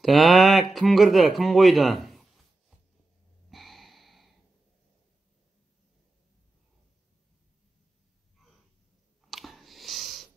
Так, кім кірді, кім қойды?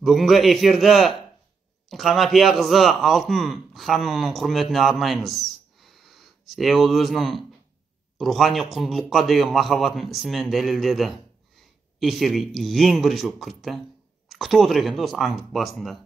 Бүгінгі эфирді Қанапия қызы Алтын ханымның құрметіне арнаймыз. Себебі ол өзінің рухани құндылыққа деген махаббатын ісімен дәлелдеді. Эфирге ең бірінші болып кірді. Күтіп отыр екен де осы аңдық басында.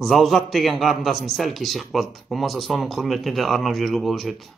Заузат деген қарындасым сәл кешігіп қалды. Болмаса соның құрметіне де арнап жіберуге болушы еді.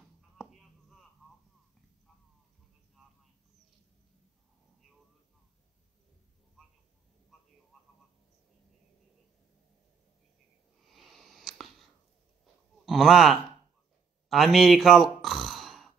Мына америкалық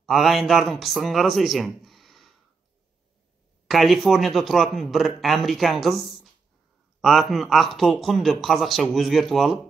ағайындардың пысығын қарасай сен. Калифорнияда тұратын бір американ қыз атын ақ толқын деп қазақша өзгертіп алып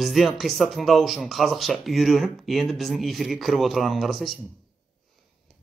бізден қисса тыңдау үшін қазақша үйреніп енді біздің эфирге кіріп отырғанын қарасай сен.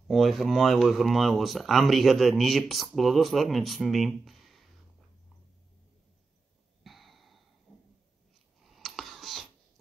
Ойпырмай ойпырмай осы америкада не жеп пысық болады осылар мен түсінбеймін.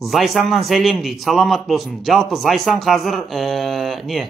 Зайсаннан сәлем дейді саламат болсын. Жалпы зайсан қазір ә, не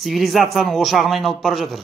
цивилизацияның ошағына айналып бара жатыр.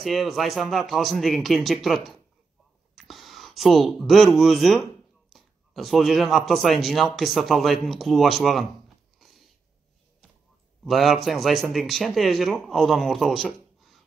Себебі зайсанда талшын деген келіншек тұрады. Сол бір өзі сол жерден апта сайын жиналып қисса талдайтын клуб ашып алған. Былай қарап тұрсаң зайсан деген кішкентай жер ғой ауданның орталығы шығар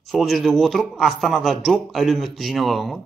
сол жерде отырып астанада жоқ әлеуметті жинап алған ғой.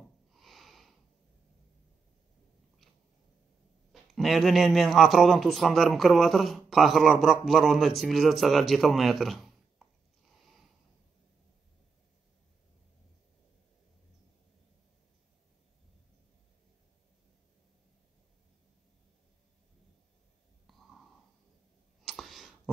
Мына жерден енді менің атыраудан туысқандарым кіріп жатыр пақырлар бірақ бұлар ондай цивилизацияға әлі жете алмай жатыр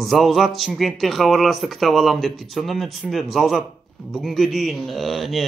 заузат шымкенттен хабарласты кітап аламын деп дейді сонда мен түсінбедім заузат бүгінге дейін ә, не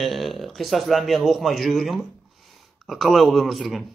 қиссасул әмбияны оқымай жүре берген ба қалай ол өмір сүрген?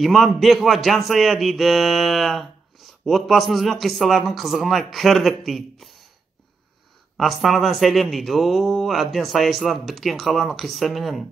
Иманбекова жансая дейді. Отбасымызбен қиссалардың қызығына кірдік дейді. Астанадан сәлем дейді. О әбден саясиланып біткен қаланы қиссаменен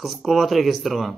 қызық қылып жатыр екенсіздер ғой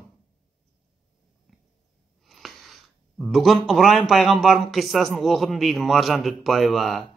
бүгін ыбырайым пайғамбардың қиссасын оқыдым дейді маржан дүтбаева.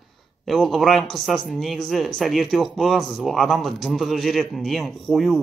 Е ол ыбырайым қиссасын негізі сәл ерте оқып қойғансыз. Ол адамды жындығып жіберетін ең қою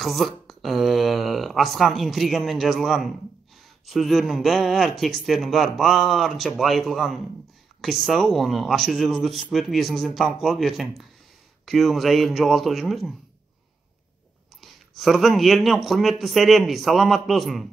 қызық ә, асқан интригамен жазылған сөздерінің бәрі тексттерінің бәрі барынша байытылған қисса ғой оны. Аш өзегіңізге түсіп кетіп есіңізден танып қалып ертең күйеуіңіз әйелін жоғалтып жүрмесін? Сырдың елінен құрметті сәлем дейді. Саламат болсын.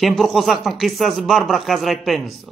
Кемпір қосақтың қиссасы бар бірақ қазір айтпаймыз.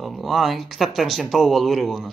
Кітаптан кішкене тауып алу керек оны.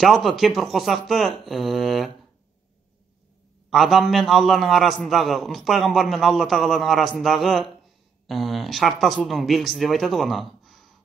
Жалпы кемпір қосақты ә, адам мен алланың арасындағы нұх пайғамбар мен алла тағаланың арасындағы ә, шарттасудың белгісі деп айтады ғой ана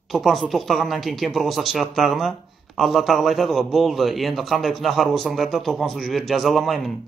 топан су тоқтағаннан кейін кемпір қосақ шығады дағыны алла тағала айтады ғой болды енді қандай күнәһар болсаңдар да топан су жіберіп жазаламаймын.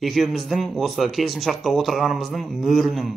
Екеуміздің осы келісімшартқа отырғанымыздың мөрінің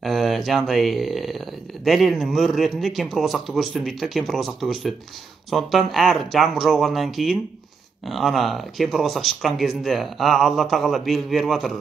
ә, жаңағыдай дәлелінің мөрі ретінде кемпір қосақты көрсетемін дейді да кемпір қосақты көрсетеді. Сондықтан әр жаңбыр жауғаннан кейін ана кемпір қосақ шыққан кезінде а алла тағала белгі беріп жатыр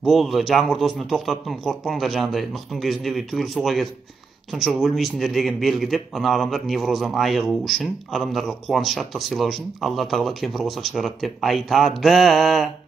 болды жаңбырды осымен тоқтаттым қорықпаңдар жаңағыдай нұхтың кезіндегідей түгел суға кетіп тұншығып өлмейсіңдер деген белгі деп ана адамдар невроздан айығу үшін адамдарға қуаныш шаттық сыйлау үшін алла тағала кемпір қосақ шығарады деп айтады.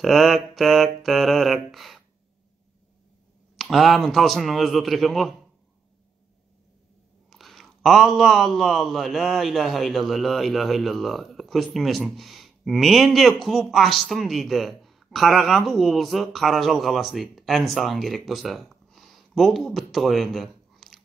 Так так тарарак. А талшынның өзі отыр екен ғой. Алла алла алла. Ля иляха илlallah ля иляха илlallah көз тимесін мен де клуб аштым дейді. Қарағанды облысы қаражал қаласы дейді. Ән саған керек болса. Болды ғой бітті ғой енді.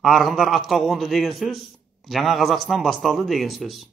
Арғындар атқа қонды деген сөз жаңа қазақстан басталды деген сөз.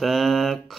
так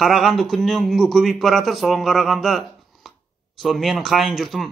қарағанды күннен күнге көбейіп бара жатыр соған қарағанда сол менің қайын жұртым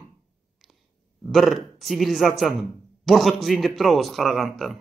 бір цивилизацияны бұрқ өткізейін деп тұр ау осы қарағандыдан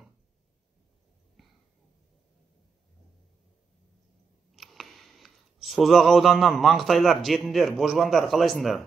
созақ ауданынан маңғытайлар жетімдер божбандар қалайсыңдар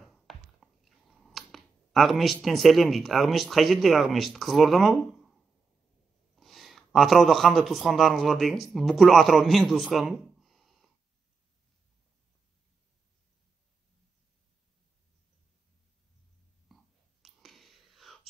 ақмешіттен сәлем дейді ақмешіт қай жердегі ақмешіт қызылорда ма бұл атырауда қандай туысқандарыңыз бар дегенсіз? Бүкіл атырау менің туысқаным.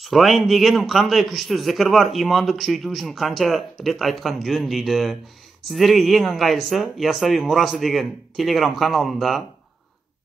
Сұрайын дегенім қандай күшті зікір бар? Иманды күшейту үшін қанша рет айтқан жөн дейді. Сіздерге ең ыңғайлысы ясауи мұрасы деген телеграм каналында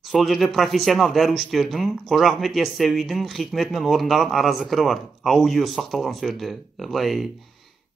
сол жерде профессионал дәруіштердің қожа ахмет яссауидің хикметімен орындаған ара зікірі бар. Аудио сақталған сол жерде былай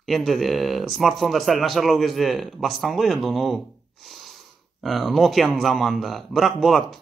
енді ә, смартфондар сәл нашарлау кезде басқан ғой енді оны ә, нокияның заманында. Бірақ болады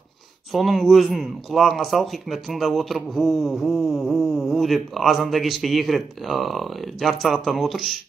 соның өзін құлағыңа салып хикмет тыңдап отырып ху ху ху ху деп азанда кешке екі рет ә, жарты сағаттан отыршы.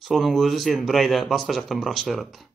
Соның өзі сені бір айда басқа жақтан бірақ шығарады.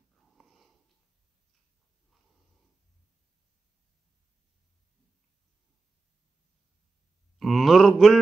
Нұргүл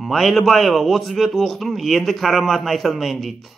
майлыбаева отыз бет оқыдым енді караматын айта алмайын дейді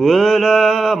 өлі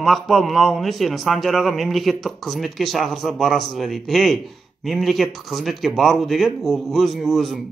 мақпал мынауың не сенің санжар аға мемлекеттік қызметке шақырса барасыз ба дейді ей мемлекеттік қызметке бару деген ол өзіңе өзің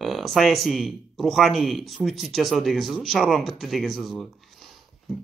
ә, саяси рухани суицид жасау деген сөз ғой шаруаң бітті деген сөз ғой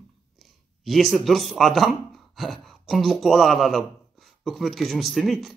есі дұрыс адам құндылық қуалаған адам үкіметке жұмыс істемейді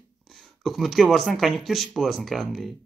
үкіметке барсаң конъюнктирщик боласың кәдімгідей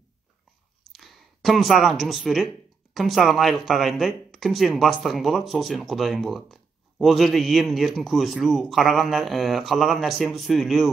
кім саған жұмыс береді кім саған айлық тағайындайды кім сенің бастығың болады сол сенің құдайың болады. Ол жерде емін еркін көсілу қараған ә, қалаған нәрсеңді сөйлеу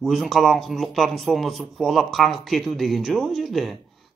өзің қалаған құндылықтардың соңына түсіп қуалап қаңғып кету деген жоқ ол жерде.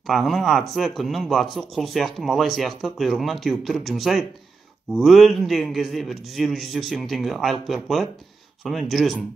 Таңның атысы күннің батысы құл сияқты малай сияқты құйрығынан теуіп тұрып жұмсайды. Өлдім деген кезде бір жүз елу жүз сексен мың теңге айлық беріп қояды. Сонымен жүресің.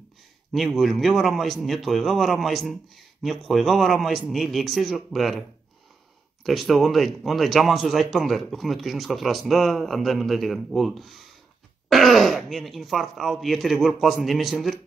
Не өлімге бара алмайсың не тойға бара алмайсың не қойға бара алмайсың не лекция жоқ бәрі. Так что ондай ондай жаман сөз айтпаңдар үкіметке жұмысқа тұрасың ба андай мындай деген. Ол мені инфаркт алып ертерек өліп қалсын демесеңдер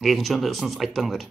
екінші ондай ұсыныс айтпаңдар.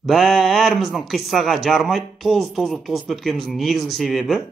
Бәріміздің қиссаға жармай тоз тозып тозып кеткеніміздің негізгі себебі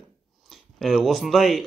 осындай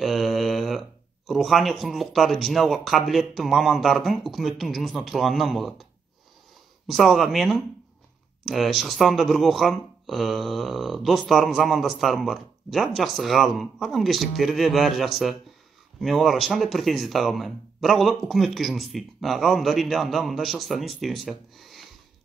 рухани құндылықтарды жинауға қабілетті мамандардың үкіметтің жұмысына тұрғанынан болады. Мысалға менің ә, шығыстануда бірге оқыған ә, достарым замандастарым бар. Жап жақсы ғалым. Адамгершіліктері де бәрі жақсы. Мен оларға ешқандай претензия таға алмаймын. Бірақ олар үкіметке жұмыс істейді. Ғалымдар үйінде анда мында шығыстан деген сияқты.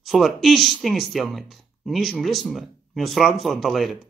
Солар ештеңе істей алмайды. Не үшін білесің ба мен сұрадым содан талай рет.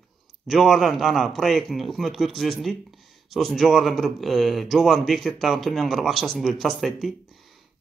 Жоғарыдан ана проектіні үкіметке өткізесің дейді. Сосын жоғарыдан бір ә, жобаны бекітеді дағы төмен қарап ақшасын бөліп тастайды дейді.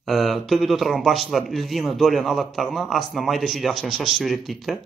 Ә, төбеде отырған басшылар львиный доляны алады дағыны астына майда шүйде ақшаны шашып жібереді дейді да.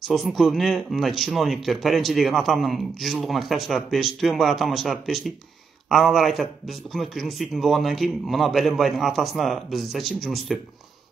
Сосын көбіне мына чиновниктер пәленше деген атамның жүз жылдығына кітап шығарып берші түгенбай атама шығарып берші дейді. Аналар айтады біз үкіметке жұмыс істейтін болғаннан кейін мына бәленбайдың атасына біз зачем жұмыс істеп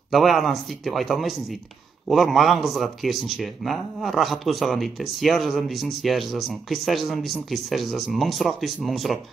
давай ананы істейік деп айта алмайсың дейді. Олар маған қызығады керісінше. Мә рахат қой саған дейді сияр жазамын дейсің сияр жазасың қисса жазамын дейсің қисса жазасың мың сұрақ дейсің мың сұрақ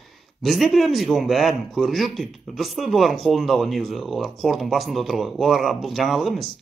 біз де білеміз дейді оның бәрін. Көріп жүрік дейді. Дұрыс қой олардың қолында ғой негізі олар қордың басында отыр ғой оларға бұл жаңалық емес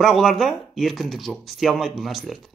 бірақ оларда еркіндік жоқ істей алмайды бұл нәрселерді.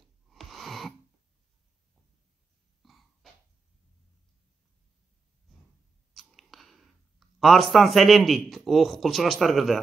Арыстан сәлем дейді. Ох құлшығаштар кірді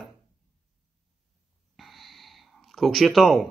көкшетау.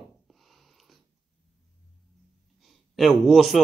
Е осы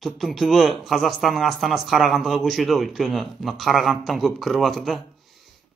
түптің түбі қазақстанның астанасы қарағандыға көшеді ау өйткені мына қарағандыдан көп кіріп жатыр да.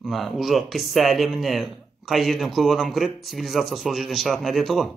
Мына уже қисса әлеміне қай жерден көп адам кіреді цивилизация сол жерден шығатын әдеті ғой.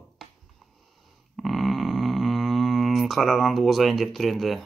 Қарағанды озайын деп тұр енді.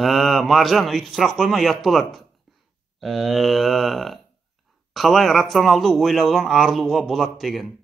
Ә, маржан өйтіп сұрақ қойма ұят болады. Ә, қалай рационалды ойлаудан арылуға болады деген.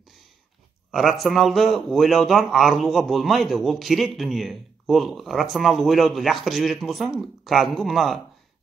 Рационалды ойлаудан арылуға болмайды ол керек дүние. Ол рационалды ойлауды лақтырып жіберетін болсаң кәдімгі мына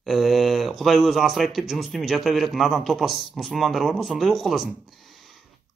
ә, құдай өзі асырайды деп жұмыс істемей жата беретін надан топас мұсылмандар бар ма сондай болып қаласың.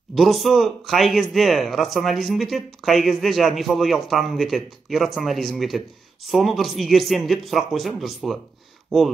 Дұрысы қай кезде рационализм кетеді қай кезде жаңағы мифологиялық таным кетеді иррационализм кетеді. Соны дұрыс игерсем деп сұрақ қойсаң дұрыс болады. Ол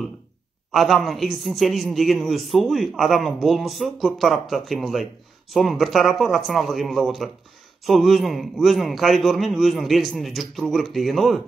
адамның экзистенциализм дегеннің өзі сол ғой адамның болмысы көп тарапты қимылдайды. Соның бір тарапы рационалды қимылдап отырады. Сол өзінің өзінің коридорымен өзінің рельсінде жүріп тұру керек дегені ғой.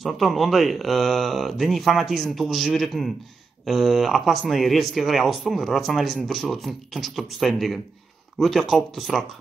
Сондықтан ондай ә, діни фанатизм туғызып жіберетін ә, опасный рельске қарай ауыспаңдар рационализмді біржола тұншықтырып тастаймын деген. Өте қауіпті сұрақ.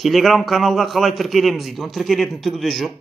Телеграм каналға қалай тіркелеміз дейді. Оны тіркелетін түгі де жоқ.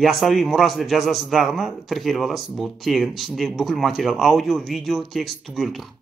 Ясауи мұрасы деп жазасыз дағыны тіркеліп аласыз. Бұл тегін ішіндегі бүкіл материал аудио видео текст түгел тұр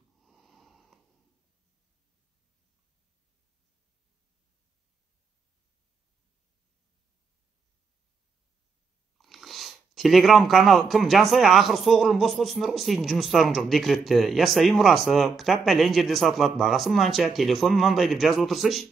телеграм канал кім? Жансая ақыры соғұрлым бос қойсыңдар ғой істейтін жұмыстарың жоқ декретте. Ясауи мұрасы кітап пәлен жерде сатылады бағасы мынанша телефон мынандай деп жазып отырсайшы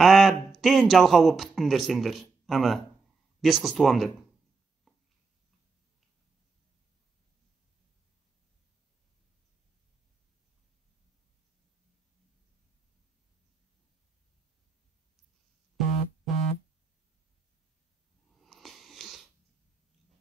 әбден жалқау болып біттіңдер сендер ана. Бес қыз туам деп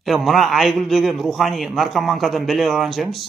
е мына айгүл деген рухани наркоманкадан бәле қалған емес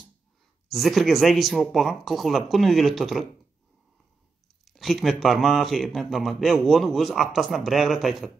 зікірге зависим болып қалған қылқылдап күніге келеді да тұрады. Хикмет бар ма хикмет бар ма? Е оны өзі аптасына бір ақ рет айтады.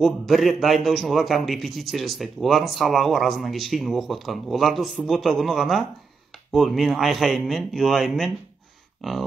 Ол бір рет дайындау үшін олар кәдімгі репетиция жасайды. Олардың сабағы бар азаннан кешке дейін оқып жатқан оларды суббота күні ғана ол менің айқайыммен ұйғайыммен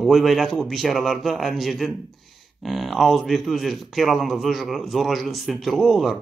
ойбайлатып ол бейшараларды ана жерден ауыз бекітіп өздері қиралаңдап зорға жүрген студенттер ғой олар.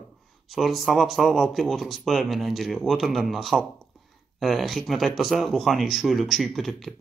Соларды сабап сабап алып келіп отырғызып қоямын мен ана жерге. Отырыңдар мына халық хикмет айтпаса рухани шөлі күшейіп кетеді деп.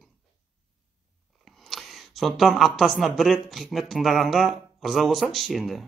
Сондықтан аптасына бір рет хикмет тыңдағанға ырза болсаңызшы енді.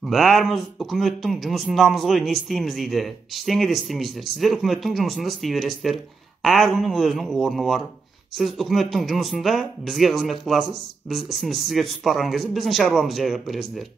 Бәріміз үкіметтің жұмысындамыз ғой не істейміз дейді. Ештеңе де істемейсіздер. Сіздер үкіметтің жұмысында істей бересіздер. Әркімнің өзінің орны бар. Сіз үкіметтің жұмысында бізге қызмет қыласыз. Біз ісіміз сізге түсіп барған кезде біздің шаруамызды жайғап бересіздер.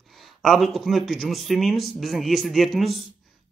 Ал біз үкіметке жұмыс істемейміз. Біздің есіл дертіміз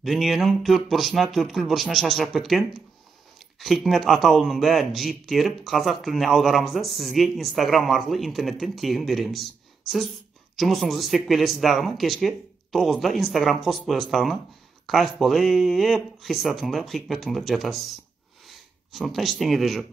дүниенің төрт бұрышына төрткүл бұрышына шашырап кеткен. Хикмет атаулының бәрін жиып теріп қазақ тіліне аударамыз да сізге инстаграм арқылы интернеттен тегін береміз. Сіз жұмысыңызды істеп келесіз дағыны кешке тоғызда инстаграм қосып қоясыз дағыны кайф болып хисса тыңдап хикмет тыңдап жатасыз. Сондықтан ештеңе де жоқ.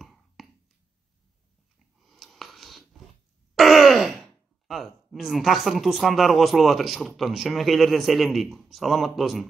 Біздің тақсырдың туысқандары қосылып жатыр үшқұдықтан шөмекейлерден сәлем дейді. Саламат болсын.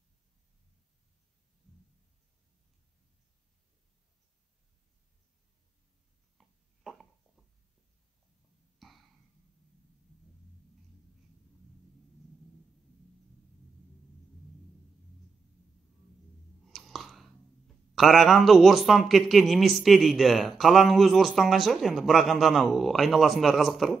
Қарағанды орыстанып кеткен емес пе дейді? Қаланың өзі орыстанған шығар енді. Бірақ енді анау айналасының бәрі қазақтар ғой.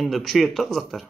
Енді күшейеді да қазақтар.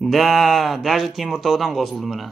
Да даже теміртаудан қосылды міне.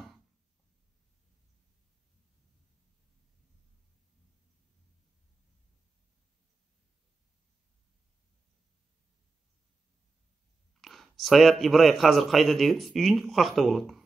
Саят ибраев қазір қайда дегенсіз? Үйінде қақта болады.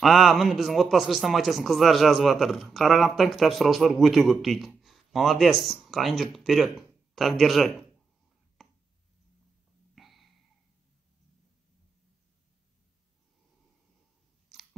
А міне біздің отбасы хрестоматиясының қыздары жазып жатыр. Қарағандыдан кітап сұраушылар өте көп дейді. Молодец қайын жұрт вперед. Так держать.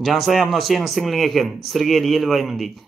Жансая мынау сенің сіңлің екен. Сіргелі елбаймын дейді.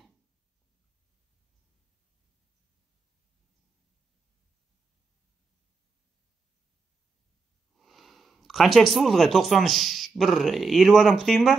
Қанша кісі болды ғой? Тоқсан үш бір елу адам күтейін ба?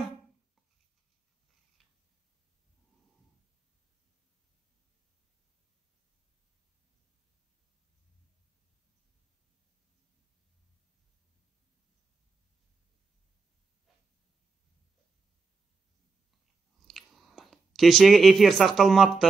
Кешегі эфир сақталмапты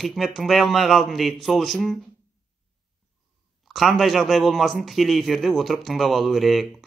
хикмет тыңдай алмай қалдым дейді. Сол үшін қандай жағдай болмасын тікелей эфирде отырып тыңдап алу керек.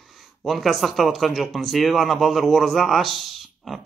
Оны қазір сақтап жатқан жоқпын. Себебі ана балдар ораза аш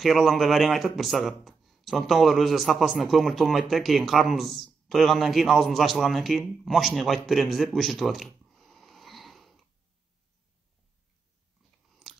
қиралаңдап әрең айтады бір сағат. Сондықтан олар өзі сапасына көңіл толмайды да кейін қарнымыз тойғаннан кейін аузымыз ашылғаннан кейін мощный қылып айтып береміз деп өшіртіп жатыр.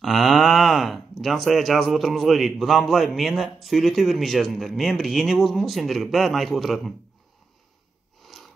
А жансая жазып отырмыз ғой дейді. Бұдан былай мені сөйлете бермей жазыңдар мен бір ене болдым ғой сендерге. Бәрін айтып отыратын.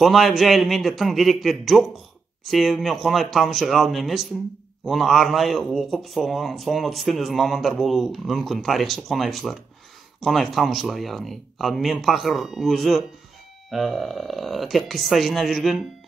Қонаев жайлы менде тың деректер жоқ. Себебі мен қонаев танушы ғалым емеспін. Оны арнайы оқып соңына түскен өзі мамандар болуы мүмкін тарихшы қонаевшылар. Қонаев танушылар яғни. Ал мен пақыр өзі ә, тек қисса жинап жүрген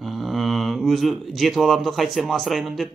өзі жеті баламды қайтсем асыраймын деп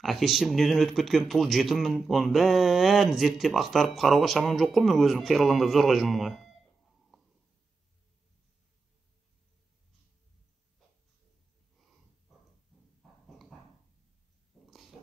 әке шешем дүниеден өтіп кеткен тұл жетіммін. Оның бәрін зерттеп ақтарып қарауға шамам жоқ қой мен өзім. Қиралаңдап зорға жүрмін ғой.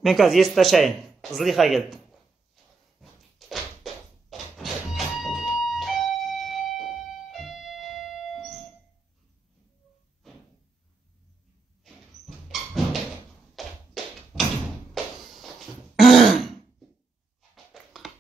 Мен қазір есікті ашайын. Зылиха келді.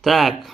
Так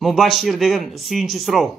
мубашир деген сүйінші сұрау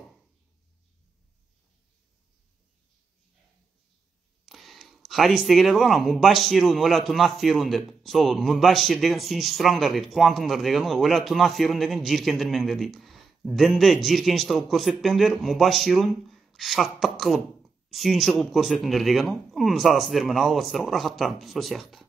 хадисте келеді ғой анау мубаширун уәла тунаффирун деп. Сол мубашир деген сүйінші сұраңдар дейді қуантыңдар деген ғой. Уәла тунаффирун деген жиіркендірмеңдер дейді. Дінді жиіркенішті қылып көрсетпеңдер мубаширун шаттық қылып сүйінші қылып көрсетіңдер деген ғой. Мысалы сіздер міне алып жатсыздар ғой рахаттанып сол сияқты.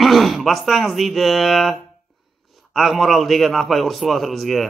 Бастаңыз дейді. Ақмарал деген апай ұрсып жатыр бізге.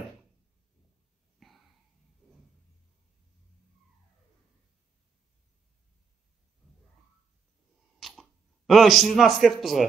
Үш жүзден асып кетіппіз ғой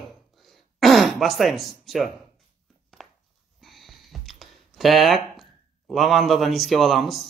бастаймыз все так лавандадан иіскеп аламыз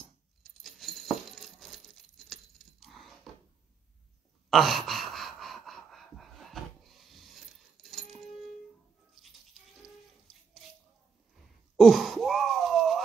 ух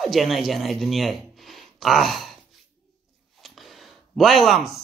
жанай жанай дүние ах. Былай қыламыз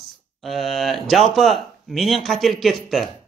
ә, жалпы менен қателік кетіпті.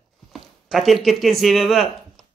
Қателік кеткен себебі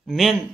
мен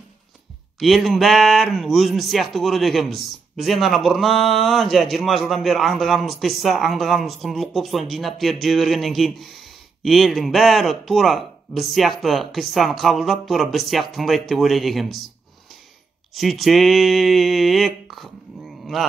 елдің бәрін өзіміз сияқты көреді екенбіз. Біз енді ана бұрыннан жаңағы жиырма жылдан бері аңдығанымыз қисса аңдығанымыз құндылық болып соны жинап теріп жүре бергеннен кейін елдің бәрі тура біз сияқты қиссаны қабылдап тура біз сияқты тыңдайды деп ойлайды екенбіз. Сөйтсек мына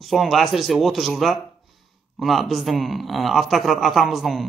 соңғы әсіресе отыз жылда мына біздің автократ атамыздың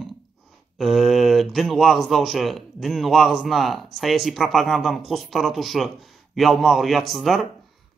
ә, дін уағыздаушы дін уағызына саяси пропаганданы қосып таратушы ұялмағыр ұятсыздар.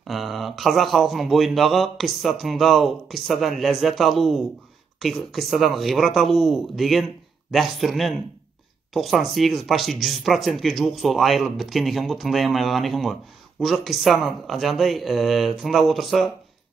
Ә, қазақ халқының бойындағы қисса тыңдау қиссадан ләззат алу қиссадан ғибрат алу деген дәстүрінен 98 почти жүз процентке жуық сол айырылып біткен екен ғой тыңдай алмай қалған екен ғой. Уже қиссаны жаңағыдай ә, тыңдап отырса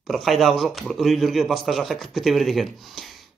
бір қайдағы жоқ бір үрейлерге басқа жаққа кіріп кете береді екен.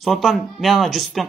Сондықтан мен ана жүсіп пен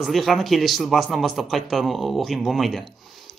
зылиханы келесі жыл басынан бастап қайтадан оқимын болмайды.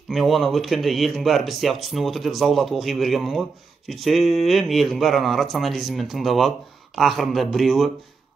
Мен оны өткенде елдің бәрі біз сияқты түсініп отыр деп заулатып оқи бергенмін ғой. Сөйтсем елдің бәрі ана рационализммен тыңдап алып ақырында біреуі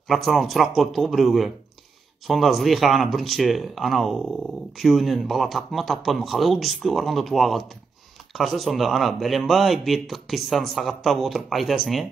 рационалды сұрақ қойыпты ғой біреуге. Сонда зылиха ана бірінші анау күйеуінен бала тапты ма таппады ма? Қалай ол жүсіпке барғанда туа қалды деп. Қарсы сонда ана бәленбай бетті қиссаны сағаттап отырып айтасың иә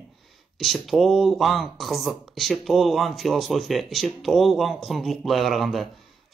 іші толған қызық іші толған философия іші толған құндылық былай қарағанда.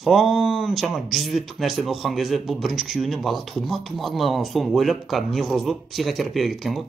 Соншама жүз беттік нәрсені оқыған кезде бұл бірінші күйеуінен бала туды ма тумады ма соны ойлап кәдімгі невроз болып психотерапияға кеткен ғой.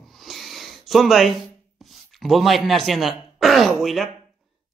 Сондай болмайтын нәрсені ойлап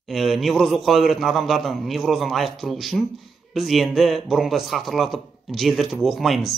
ә, невроз болып қала беретін адамдардың невроздан айықтыру үшін біз енді бұрынғыдай сатырлатып желдіртіп оқымаймыз.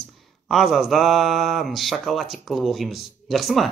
Аз аздан шоколадик қылып оқимыз. Жақсы ма?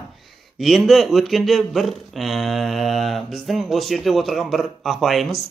Енді өткенде бір ә, біздің осы жерде отырған бір апайымыз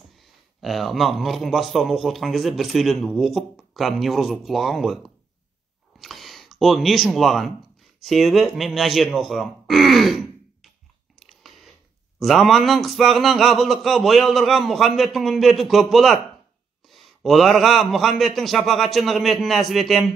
ә, мына нұрдың бастауын оқып отқан кезде бір сөйлемді оқып кәдімгі невроз құлаған ғой. Ол не үшін құлаған? Себебі мен мына жерін оқығанмын заманның қыспағынан ғапылдыққа бой алдырған мұхаммедтің үмбеті көп болады. Оларға мұхаммедтің шапағатшы нығметін нәсіп етем.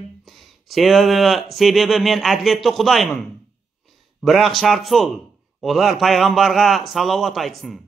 Себебі, себебі мен әділетті құдаймын. Бірақ шарт сол. Олар пайғамбарға салауат айтсын.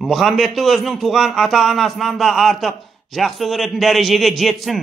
Мұхаммедті өзінің туған ата анасынан да артық жақсы көретін дәрежеге жетсін.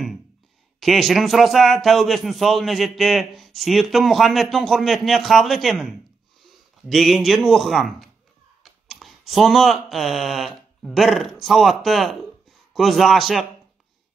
Кешірім сұраса тәубесін сол мезетте сүйікті мұхаммедтің құрметіне қабыл етемін деген жерін оқыған соны ә, бір сауатты көзі ашық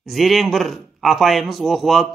зерең бір апайымыз оқып алып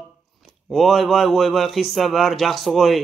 ойбай ойбай қисса бәрі жақсы ғой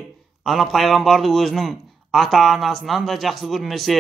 ана пайғамбарды өзінің ата анасынан да жақсы көрмесе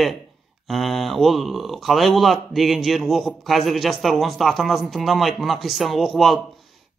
ә, ол қалай болады деген жерін оқып қазіргі жастар онсыз да ата анасын тыңдамайды мына қиссаны оқып алып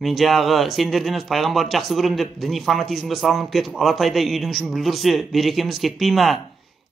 мен жаңағы сендерді емес пайғамбарды жақсы көремін деп діни фанатизмге салынып кетіп алатайдай үйдің ішін бүлдірсе берекеміз кетпей ма?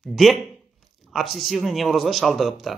деп обсессивный неврозға шалдығыпты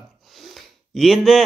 енді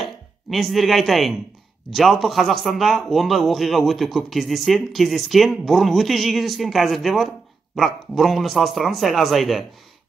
мен сіздерге айтайын жалпы қазақстанда ондай оқиға өте көп кездесен кездескен бұрын өте жиі кездескен қазір де бар. Бірақ бұрынғымен салыстырғанда сәл азайды.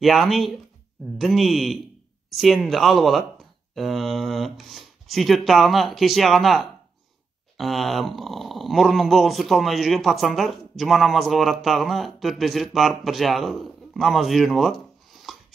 Яғни діни сенімді алып алады. Ә, сөйтеді дағыны кеше ғана ә, мұрнының боғын сүрте алмай жүрген пацандар жұма намазға барады дағыны төрт бес рет барып бір жағы намаз үйреніп алады.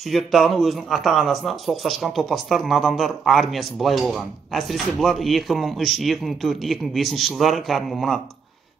Сөйтеді дағыны өзінің ата анасына соғыс ашқан топастар надандар армиясы былай болған. Әсіресе бұлар 2003 2004 2005 жылдары кәдімгі мына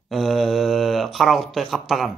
ә, қара қаптаған.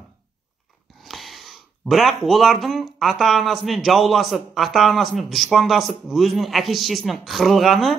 Бірақ олардың ата анасымен жауласып ата анасымен дұшпандасып өзінің әке шешесімен қырылғаны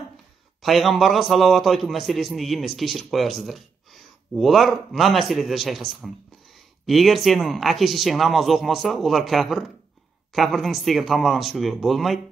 пайғамбарға салауат айту мәселесінде емес кешіріп қоярсыздар. Олар мына мәселеде шайқасқан. Егер сенің әке шешең намаз оқымаса олар кәпір. Кәпірдің істеген тамағын ішуге болмайды.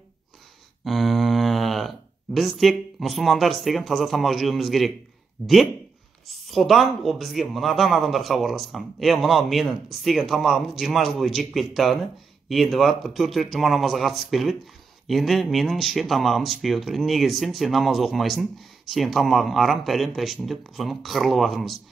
Ә, біз тек мұсылмандар істеген таза тамақ жеуіміз керек деп содан ол бізге мынадан адамдар хабарласқан. Е мынау менің істеген тамағымды жиырма жыл бойы жеп келді дағыны енді барып төрт рет жұма намазға қатысып келіп еді. Енді менің ішкен тамағымды ішпей отыр. Неге десем сен намаз оқымайсың сенің тамағың арам пәлен пәшін деп соны қырылып жатырмыз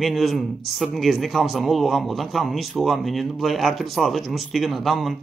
мен өзім сырдың кезінде комсомол болғанмын одан коммунист болғанмын мен енді былай әртүрлі салада жұмыс істеген адаммын.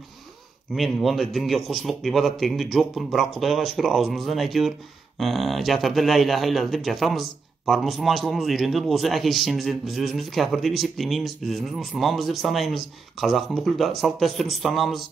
Мен ондай дінге құлшылық ғибадат дегенге жоқпын. Бірақ құдайға шүкір аузымыздан әйтеуір ә, жатарда лә илlallah деп жатамыз. Бар мұсылманшылығымызды үйренген осы әке шешемізден біз өзімізді кәпір деп есептемейміз біз өзімізді мұсылманбыз деп санаймыз қазақтың бүкіл салт дәстүрін ұстанамыз.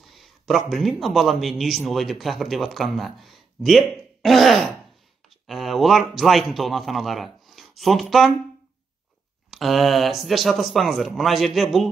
Бірақ білмеймін мына балам мені не үшін олай деп кәпір деп жатқанына деп ә, олар жылайтын тұғын ата аналары сондықтан ә, сіздер шатаспаңыздар мына жерде бұл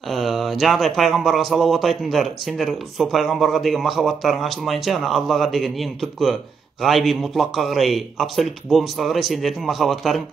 ә, жаңағыдай пайғамбарға салауат айтыңдар сендер сол пайғамбарға деген махаббаттарың ашылмайынша ана аллаға деген ең түпкі ғайби мұтлаққа қарай абсолюттік болмысқа қарай сендердің махаббаттарың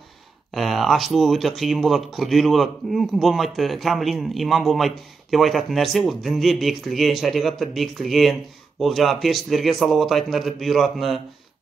ә, ашылуы өте қиын болады күрделі болады мүмкін болмайды кәміл иман болмайды деп айтатын нәрсе ол дінде бекітілген шариғатта бекітілген ол жаңа періштелерге салауат айтыңдар деп бұйыратыны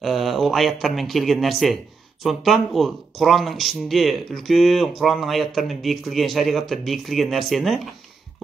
ә, ол аяттармен келген нәрсе. Сондықтан ол құранның ішінде үлкен құранның аяттарымен бекітілген шариғатта бекітілген нәрсені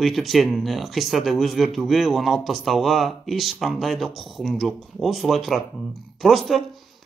өйтіп сен қиссада өзгертуге оны алып тастауға ешқандай да құқың жоқ. Ол солай тұрады просто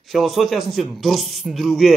философиясын сен дұрыс түсіндіруге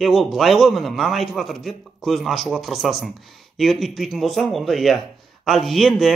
е ол былай ғой міне мынаны айтып жатыр деп көзін ашуға тырысасың. Егер үйтпейтін болсаң онда иә. Ал енді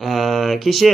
ә, кеше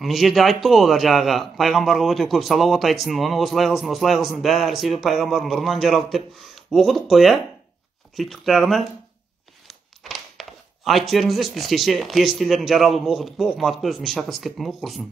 мына жерде айтты ғой олар жаңағы пайғамбарға өте көп салауат айтсын оны осылай қылсын осылай қылсын бәрі себебі пайғамбар нұрынан жаралды деп. Оқыдық қой иә. Сөйттік дағыны айтып жіберіңіздерші біз кеше періштелердің жаралуын оқыдық па оқымадық па өзім шатасып кеттім ғой құрсын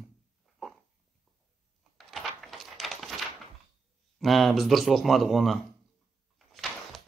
ә, біз дұрыс оқымадық оны.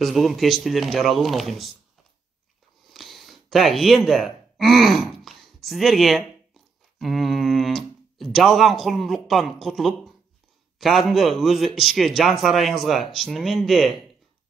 Біз бүгін періштелердің жаралуын оқимыз. Так енді сіздерге жалған құндылықтан құтылып кәдімгі өзі ішкі жан сарайыңызға шынымен де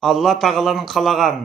алла тағаланың қалаған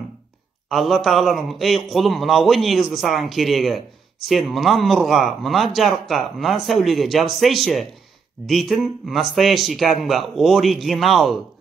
алла тағаланың ей құлым мынау ғой негізгі саған керегі. Сен мына нұрға мына жарыққа мына сәулеге жабыссайшы дейтін настоящий кәдімгі оригинал.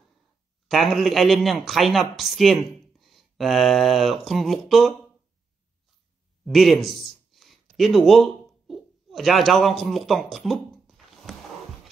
Тәңірлік әлемнен қайнап піскен ә, құндылықты береміз. Енді ол жаңа жалған құндылықтан құтылып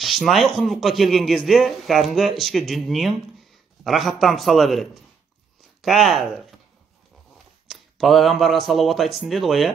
шынайы құндылыққа келген кезде кәдімгі ішкі дүниең рахаттанып сала береді. Қазір пайғамбарға салауат айтсын деді ғой иә?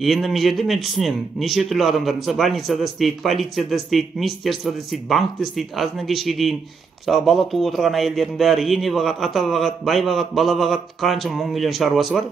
Енді мына жерде мен түсінемін. Неше түрлі адамдар мысалы больницада істейді полицияда істейді министерствода істейді банкте істейді азаннан кешке дейін. Мысалы бала туып отырған әйелдердің бәрі ене бағады ата бағады бай бағады бала бағады қанша мың миллион шаруасы бар.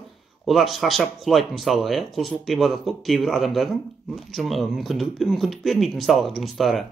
Олар шаршап құлайды мысалға иә? Құлшылық ғибадат қой кейбір адамдардың мүмкіндік мүмкіндік бермейді мысалға жұмыстары.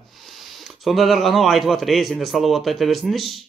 Сондайлар анау айтып жатыр ей сендер салауат айта берсіңдерші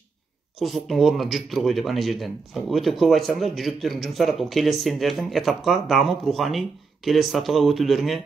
құлшылықтың орнына жүріп тұр ғой деп ана жерден. Өте көп айтсаң да жүректерің жұмсарады. Ол келесі сендердің этапқа дамып рухани келесі сатыға өтулеріңе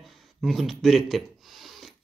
мүмкіндік береді деп.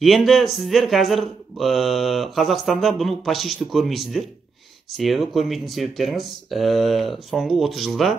Енді сіздер қазір ә, қазақстанда бұны почти что көрмейсіздер. Себебі көрмейтін себептеріңіз ә, соңғы 30 жылда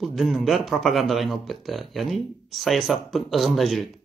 бұл діннің бәрі пропагандаға айналып кетті. Яғни саясаттың ығында жүреді.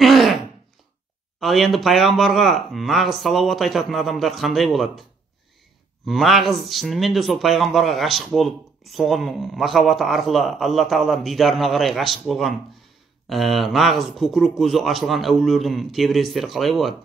Ал енді пайғамбарға нағыз салауат айтатын адамдар қандай болады? Нағыз шынымен де сол пайғамбарға ғашық болып соның махаббаты арқылы алла тағаланың дидарына қарай ғашық болған ә, нағыз көкірек көзі ашылған әулиелердің тебіреністері қалай болады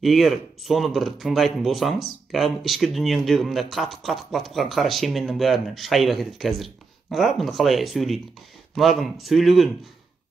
егер соны бір тыңдайтын болсаңыз кәдімгі ішкі дүниеңдегі мындай қатып қатып қатып қалған қара шеменнің бәрін шайып әкетеді қазір міне қалай сөйлейді мыналардың сөйлеген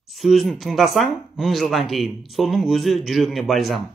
сөзін тыңдасаң мың жылдан кейін соның өзі жүрегіңе бальзам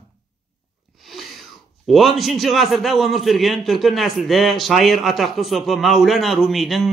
он үшінші ғасырда өмір сүрген түркі нәсілді шайыр атақты сопы мәулана румидің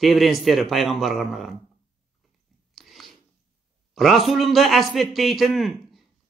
тебіреністері пайғамбарға арнаған. Расулымды әспеттейтін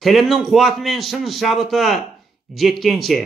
тілімнің қуаты мен шын шабыты жеткенше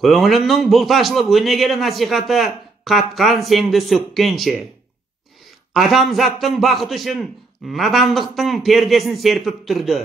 көңілімнің бұлт ашылып өнегелі насихаты қатқан сеңді сөккенше адамзаттың бақыты үшін надандықтың пердесін серпіп тұрды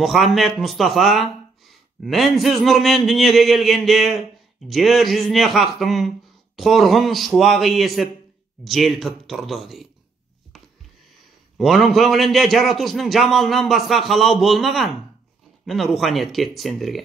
мұхаммед мұстафа мінсіз нұрмен дүниеге келгенде жер жүзіне хақтың торғын шуағы есіп желпіп тұрды дейді. Оның көңілінде жаратушының жамалынан басқа қалау болмаған. Міне руханият кетті сендерге.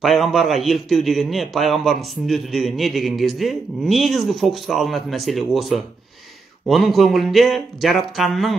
Пайғамбарға еліктеу деген не пайғамбардың сүннеті деген не деген кезде негізгі фокусқа алынатын мәселе осы. Оның көңілінде жаратқанның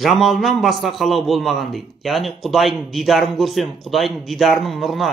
жамалынан басқа қалау болмаған дейді. Яғни құдайдың дидарын көрсем құдайдың дидарының нұрына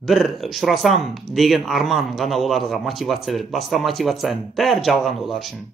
бір ұшырасам деген арман ғана оларға мотивация береді. Басқа мотивацияның бәрі жалған олар үшін.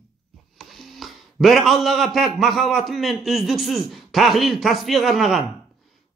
Бір аллаға пәк махаббатыммен үздіксіз тахлил тасбих арнаған.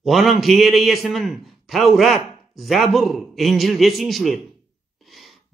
Оның киелі есімін тәурат зәбур инжілде сүйіншіледі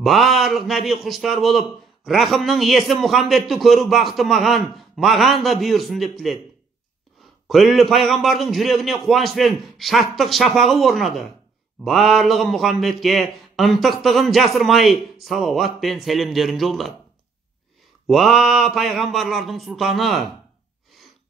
барлық нәби құштар болып рақымның иесі мұхаммедті көру бақыты маған маған да бұйырсын деп тіледі. Күллі пайғамбардың жүрегіне қуаныш пен шаттық шапағы орнады. Барлығы мұхаммедке ынтықтығын жасырмай салауат пен сәлемдерін жолдады. Уа пайғамбарлардың сұлтаны!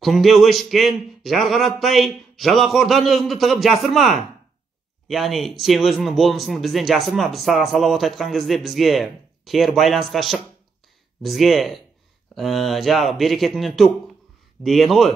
Күнге өшкен жарғараттай жалақордан өзіңді тығып жасырма! Яғни сен өзіңнің болмысыңды бізден жасырма біз саған салауат айтқан кезде бізге кері байланысқа шық бізге ә, жаңағы берекетіңнен төк дегені ғой.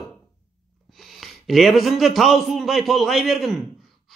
Лебізіңді тау суындай толғай бергін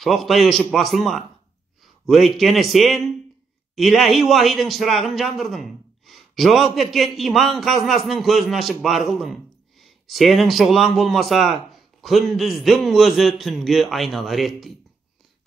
шоқтай өшіп басылма. Өйткені сен иләһи уахидың шырағын жандырдың. Жоғалып кеткен иман қазынасының көзін ашып бар қылдың. Сенің шұғылаң болмаса күндіздің өзі түнге айналар еді дейді.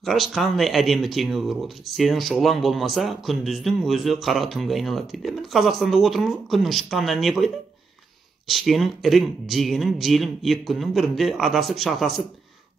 Қарашы қандай әдемі теңеу көріп отыр. Сенің шұғылаң болмаса күндіздің өзі қара түнге айналады дейді. Міне қазақстанда отырмыз күннің шыққанынан не пайда? Ішкенің ірің жегенің желім екі күннің бірінде адасып шатасып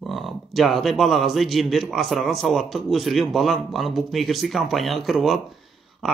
жаңағыдай балағаздай жем беріп асыраған сауатты өсірген балаң ана букмекерский компанияға кіріп алып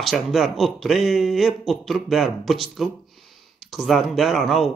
ақшаның бәрін ұттырып ұттырып бәрін быт қылып қыздардың бәрі анау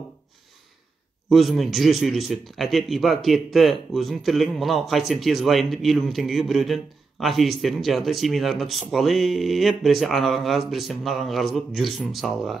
өзіңмен жүре сөйлеседі әдеп иба кетті өзіңнің тірлігің мынау қайтсем тез байым деп елу мың теңгеге біреуден аферистердің жаңағыдай семинарына түсіп қалып біресе анаған қарыз біресе мынаған қарыз болып жүрсін мысалға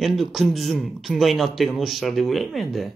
енді күндізің түнге айналды деген осы шығар деп ойлаймын енді.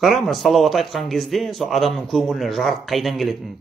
Қара мына салауат айтқан кезде сол адамның көңіліне жарық қайдан келетінін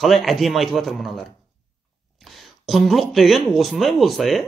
қалай әдемі айтып жатыр мыналар? Құндылық деген осындай болса е?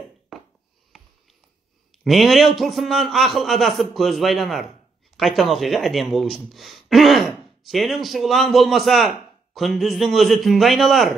Меңіреу тылсымнан ақыл адасып көз байланар. Қайтадан оқиға әдемі болу үшін. Сенің шұғылаң болмаса күндіздің өзі түнге айналар.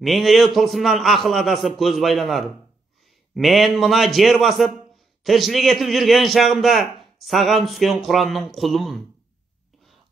Меңіреу тылсымнан ақыл адасып көз байланар. Мен мына жер басып тіршілік етіп жүрген шағымда саған түскен құранның құлымын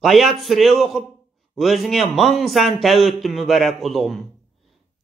аят сүре оқып өзіңе мың сан тәуетті мүбәрәк ұлығым.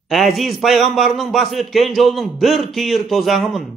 Әзиз пайғамбарының басы өткен жолының бір түйір тозаңымын.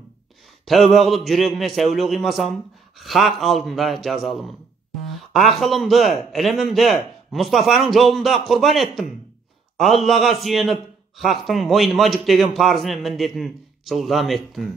Тәуба қылып жүрегіме сәуле құймасам хақ алдында жазалымын. Ақылымды ілімімді мұстафаның жолында құрбан еттім. Аллаға сүйеніп хақтың мойныма жүктеген парызы мен міндетін жылдам еттім.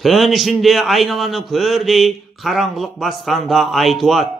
Түн ішінде айналаны көрдей қараңғылық басқанда ай туады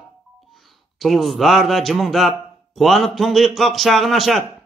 жұлдыздар да жымыңдап қуанып тұңғиыққа құшағын ашады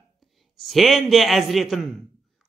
сен де әзіретім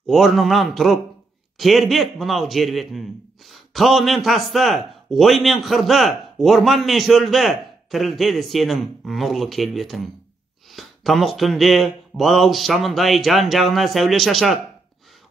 орныңнан тұрып тербет мынау жер бетін. Тау мен тасты ой мен қырды орман мен шөлді тірілтеді сенің нұрлы келбетің. Тымық түнде балауыз шамындай жан жағына сәуле шашады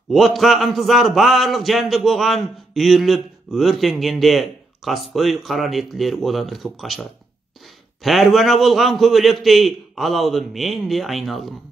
отқа ынтызар барлық жәндік оған үйіріліп өртенгенде қаскөй қаранеттілер одан үркіп қашады. Пәруана болған көбелектей алауды мен де айналдым.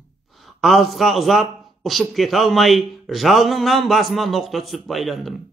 Алысқа ұзап ұшып кете алмай жалыныңнан басыма ноқта түсіп байландым.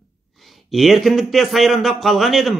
Еркіндікте сайрандап қалған едім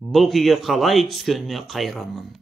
бұл күйге қалай түскеніме қайранмын.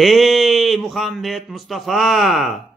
Ей мұхаммед мұстафа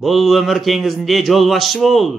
бұл өмір теңізінде жолбасшы бол.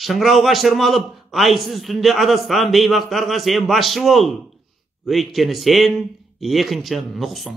Шыңырауға шырмалып айсыз түнде адасқан бейбақтарға сен басшы бол өйткені сен екінші нұқсың.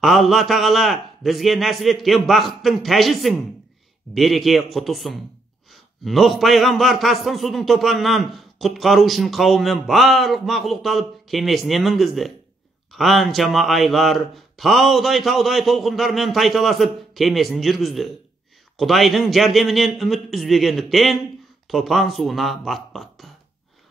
Алла тағала бізге нәсіп еткен бақыттың тәжісің береке құтысың. Нұх пайғамбар тасқын судың топанынан құтқару үшін қауыммен барлық мақұлықты алып кемесіне мінгізді. Қаншама айлар таудай таудай толқындармен тайталасып кемесін жүргізді. Құдайдың жәрдемінен үміт үзбегендіктен топан суына батпатты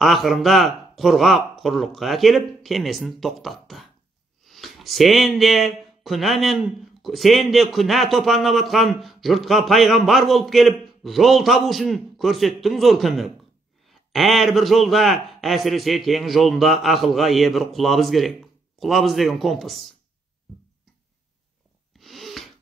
ақырында құрғақ құрлыққа әкеліп кемесін тоқтатты сен де күнә мен сен де күнә топанына батқан жұртқа пайғамбар болып келіп жол табу үшін көрсеттің зор көмек әрбір жолда әсіресе теңіз жолында ақылға ие бір құлабыз керек құлабыз деген компас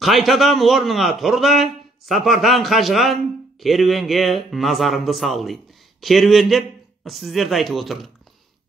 қайтадан орныңа тұр да сапардан қажыған керуенге назарыңды сал дейді. Керуен деп сіздерді айтып отыр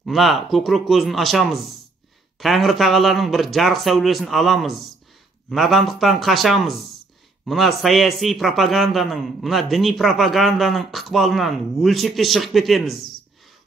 мына көкірек көзін ашамыз. Тәңір тағаланың бір жарық сәулесін аламыз. Надандықтан қашамыз. Мына саяси пропаганданың мына діни пропаганданың ықпалынан өлшекте шығып кетеміз.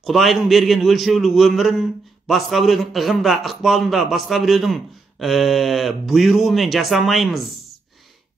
Құдайдың берген өлшеулі өмірін басқа біреудің ығында ықпалында басқа біреудің ә, бұйыруымен жасамаймыз.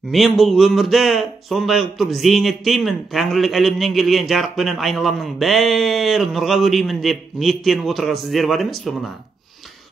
Мен бұл өмірді сондай қылып тұрып зейнеттеймін. Тәңірлік әлемнен келген жарықпенен айналамның бәрін нұрға бөлеймін деп ниеттеніп отырған сіздер бар емес пе мына?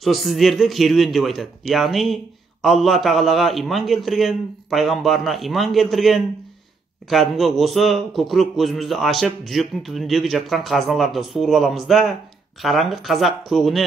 Сол сіздерді керуен деп айтады. Яғни алла тағалаға иман келтірген пайғамбарына иман келтірген кәдімгі осы көкірек көзімізді ашып жүректің түбіндегі жатқан қазыналарды суырып аламыз да қараңғы қазақ көгіне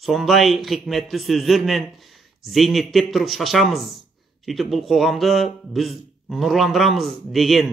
сондай хикметті сөздермен зейнеттеп тұрып шашамыз. Сөйтіп бұл қоғамды біз нұрландырамыз деген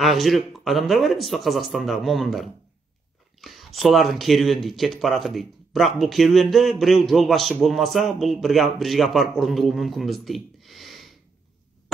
ақжүрек адамдар бар емес па қазақстандағы момындар? Солардың керуені дейді кетіп бара жатыр дейді. Бірақ бұл керуенді біреу жолбасшы болмаса бұл бір, бір жерге апарып ұрындыруы мүмкінбіз дейді.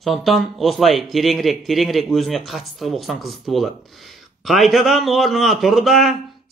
Сондықтан осылай тереңірек тереңірек өзіңе қатысты оқысаң қызықты болады. Қайтадан орныңа тұр да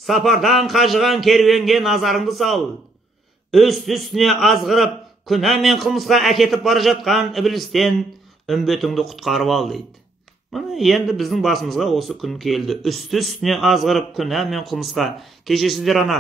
сапардан қажыған керуенге назарыңды сал. Үсті үстіне азғырып күнә мен қылмысқа әкетіп бара жатқан ібілістен үмбетіңді құтқарып ал дейді. Міне енді біздің басымызға осы күн келді. Үсті үстіне азғырып күнә мен қылмысқа. Кеше сіздер ана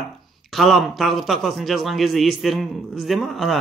қалам тағдыр тақтасын жазған кезде естеріңізде ма? Ана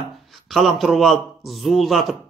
қалам тұрып алып зуылдатып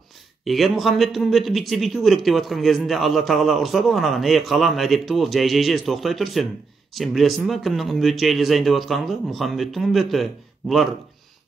егер мұхаммедтің үмбеті бүйтсе бүйту керек деп жатқан кезінде алла тағала ұрсады ғой анаған ей қалам әдепті бол жай жай жез тоқтай тұр сен сен білесің ба кімнің үмбеті жай жазайын деп жатқаныңды мұхаммедтің үмбеті. Бұлар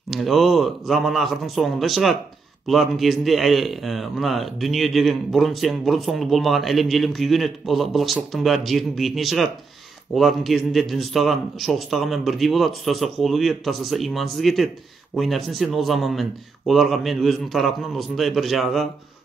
о заман ақырдың соңында шығады. Бұлардың кезінде ә, мына дүние деген бұрын сен бұрын соңды болмаған әлем желем күйген еді. Былықшылықтың бәрі жердің бетіне шығады. Олардың кезінде дін ұстаған шоқ ұстағанмен бірдей болады. Ұстаса қолы күйеді тастаса имансыз кетеді. Ойнарсың сен ол заманмен. Оларға мен өзімнің тарапымнан осындай бір жағаға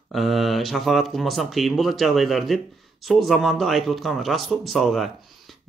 ә, шафағат қылмасам қиын болады жағдайлар деп сол заманды айтып отқан рас қой мысалға.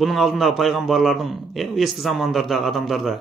Бұның алдындағы пайғамбарлардың иә ескі замандардағы адамдарда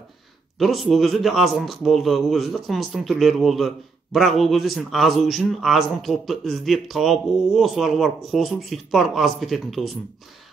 дұрыс ол кезде де азғындық болды ол кезде де қылмыстың түрлері болды. Бірақ ол кезде сен азу үшін азғын топты іздеп тауып о соларға барып қосылып сөйтіп барып азып кететін тұғысың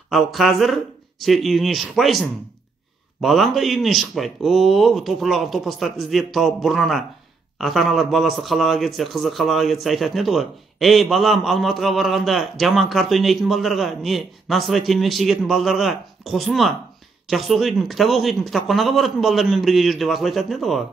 ал қазір сен үйіңнен шықпайсың. Балаң да үйіңнен шықпайды. О топырлаған топастарды іздеп тауып бұрын ана ата аналар баласы қалаға кетсе қызы қалаға кетсе айтатын еді ғой. Ей балам алматыға барғанда жаман карта ойнайтын балдарға не насыбай темекі шегетін балдарға қосылма. Жақсы оқитын кітап оқитын кітапханаға баратын балдармен бірге жүр деп ақыл айтатын еді ғой.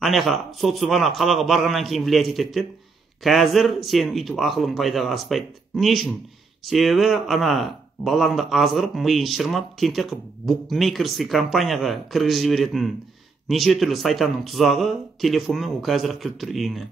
Ана жаққа социум ана қалаға барғаннан кейін влиять етеді деп. Қазір сенің үйтіп ақылың пайдаға аспайды. Не үшін? Себебі ана балаңды азғырып миын шырмап тентек қылып букмекерский компанияға кіргізіп жіберетін неше түрлі сайтанның тұзағы телефонмен ол қазір ақ келіп тұр үйіңе.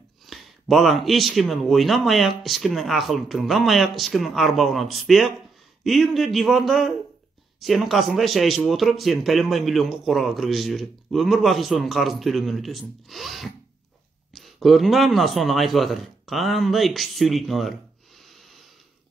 Балаң ешкіммен ойнамай ақ ешкімнің ақылын тыңдамай ақ ешкімнің арбауына түспей ақ үйіңде диванда сенің қасыңда шай ішіп отырып сені пәленбай миллионға қораға кіргізіп жібереді. Өмір бақи соның қарызын төлеумен өтесің. Көрдің ба мына соны айтып жатыр? Қандай күшті сөйлейді мыналар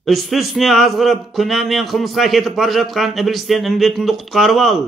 үсті үстіне азғырып күнә мен қылмысқа кетіп бара жатқан ібілістен үмбетіңді құтқарып ал.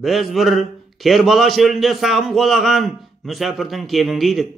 Біз бір кербала шөлінде сағым қолаған мүсәпірдің кебін кидік.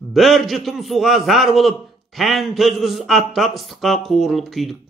Бір жұтым суға зар болып тән төзгісіз аттап ыстыққа қуырылып күйдік.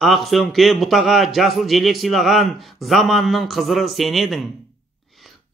Ақ сөңке бұтаға жасыл желек сыйлаған заманның қызыры сен едің.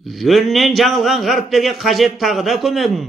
Жөнінен жаңылған ғаріптерге қажет тағы да көмегің.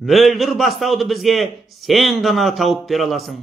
Мөлдір бастауды бізге сен ғана тауып бере аласың.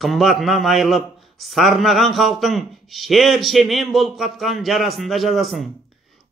Қымбатынан айырылып сарнаған халықтың шер шемен болып қатқан жарасында жазасың.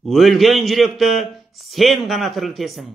Өлген жүректі сен ғана тірілтесің.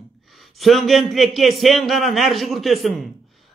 Сөнген тілекке сен ғана нәр жүгіртесің.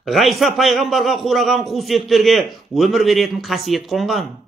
Ғайса пайғамбарға қураған қу сүйектерге өмір беретін қасиет қонған.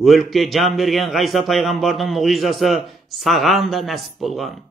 Өлікке жан берген ғайса пайғамбардың мұғжизасы саған да нәсіп болған.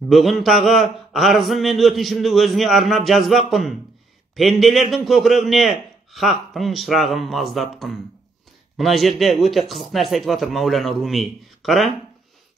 Бүгін тағы арызым мен өтінішімді өзіңе арнап жазбақпын. Пенделердің көкірегіне хақтың шырағын маздатқын. Мына жерде өте қызық нәрсе айтып жатыр мәулана руми. Қара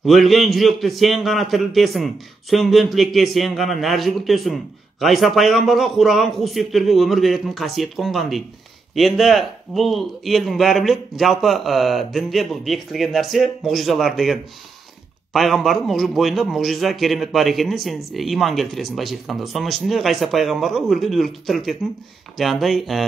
өлген жүректі сен ғана тірілтесің сөнген тілекке сен ғана нәр жүгіртесің ғайса пайғамбарға қураған қу сүйектерге өмір беретін қасиет қонған дейді. Енді бұл елдің бәрі біледі. Жалпы ә, дінде бұл бекітілген нәрсе мұғжизалар деген. Пайғамбардың бойында мұғжиза керемет бар екеніне сен иман келтіресің былайша айтқанда. Соның ішінде ғайса пайғамбарға өлген өлікті тірілтетін жаңағыдай ә,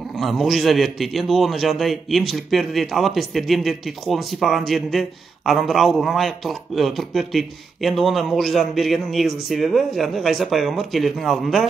мұғжиза берді дейді. Енді оны жаңағыдай емшілік берді дейді алапестер емдеді дейді қолын сипаған жерінде адамдар ауруынан айық тұрып, тұрып кетті дейді. Енді оны мұғжизаны бергеннің негізгі себебі жаңағыдай ғайса пайғамбар келердің алдында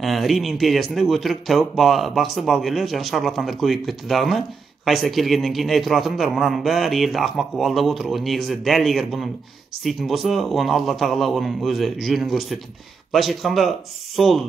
ә, рим империясында өтірік тәуіп бақсы балгерлер жаңағы шарлатандар көбейіп кетті дағыны. Ғайса келгеннен кейін әй тұра тұрыңдар мынаның бәрі елді ақымақ қылып алдап отыр ол негізі дәл егер бұны істейтін болса оны алла тағала оның өзі жөнін көрсетеді былайша айтқанда сол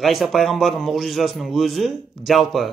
ғайса пайғамбардың мұғжизасының өзі жалпы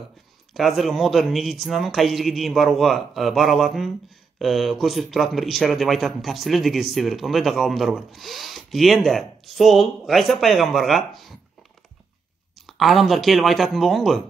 қазіргі модерн медицинаның қай жерге дейін баруға ә, бара алатынын ә, көрсетіп тұратын бір ишара деп айтатын тәпсірлер де кездесе береді. Ондай да ғалымдар бар. Енді сол ғайса пайғамбарға адамдар келіп айтатын болған ғой.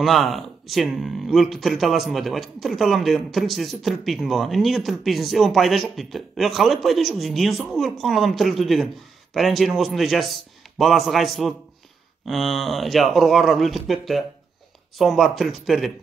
Мына сен өлікті тірілте аласың ба деп. Айтқан тірілте аламын деген тірілші десе тірілтпейтін болған. Неге тірілтпейсің десе оның пайда жоқ дейді е қалай пайда жоқ? Соң өліп қалған адамды тірілту деген. Пәленшенің осындай жас баласы қайтыс болып ә, жаңағы ұры өлтіріп кетті. Соны барып тірілтіп бер деп.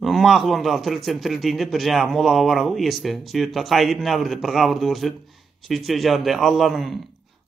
Мақұл онда ал тірілтсем тірілтейін деп бір жаңағы молаға барады ғой ескі. Сөйтеді да қай деп мына бір деп бір қабірді көрсетеді. Сөйтсе жаңағыдай алланың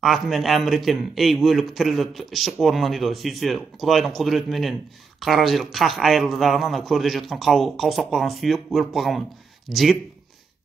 атымен әмір етемін ей өлік тірілді шық орныңнан дейді ғой. Сөйтсе құдайдың құдіретіменен қара жер қақ айырылды дағы ана көрде жатқан қау, қаусап қалған сүйек өліп қалған жігіт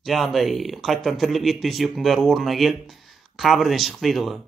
жаңағыдай қайтадан тіріліп ет пен сүйектің бәрі орнына келіп қабірден шықты дейді ғой.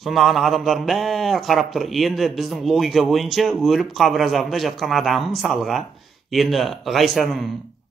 Сонда ана адамдардың бәрі қарап тұр. Енді біздің логика бойынша өліп қабір азабында жатқан адам мысалға енді ғайсаның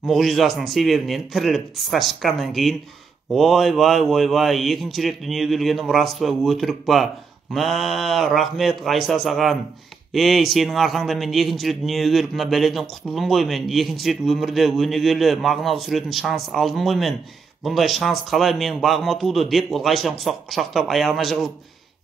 мұғжизасының себебінен тіріліп тысқа шыққаннан кейін ойбай ойбай екінші рет дүниеге келгенім рас па өтірік па? Мә рахмет ғайса саған. Ей сенің арқаңда мен екінші рет дүниеге келіп мына бәледен құтылдым ғой мен. Екінші рет өмірде өнегелі мағыналы сүретін шанс алдым ғой мен. Бұндай шанс қалай менің бағыма туды? деп ол ғайшаны құшақтап аяғына жығылып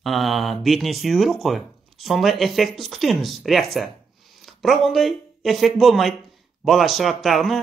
ә, бетіне сүю керек қой. Сондай эффект біз күтеміз. Реакция бірақ ондай эффект болмайды бала шығады дағыны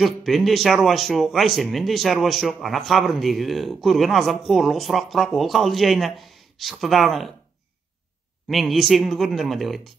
жұртпен де шаруасы жоқ ғайсенмен де шаруасы жоқ ана қабіріндегі көрген азап қорлығы сұрақ тұрақ ол қалды жайына шықты дағы менің есегімді көрдіңдер ма деп айтты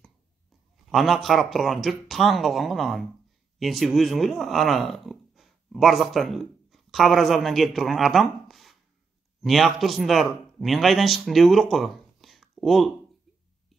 ана қарап тұрған жұрт таң қалған ғой маған енді сен өзің ойла ана барзақтан қабір азабынан келіп тұрған адам неғып тұрсыңдар мен қайдан шықтым деу керек қой ол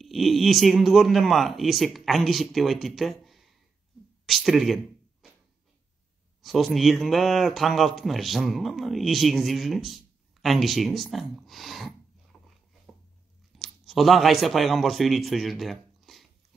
есегімді көрдіңдер ма есек әңгешек деп айтты дейді піштірілген. Сосын елдің бәрі таң қалып мына жын ма ешегін іздеп емес. Содан ғайса пайғамбар сөйлейді сол жерде?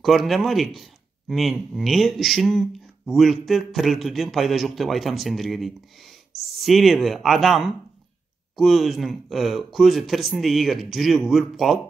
Көрдіңдер ма дейді? Мен не үшін өлікті тірілтуден пайда жоқ деп айтамын сендерге дейді. Себебі адам көзінің көзі тірісінде егер жүрегі өліп қалып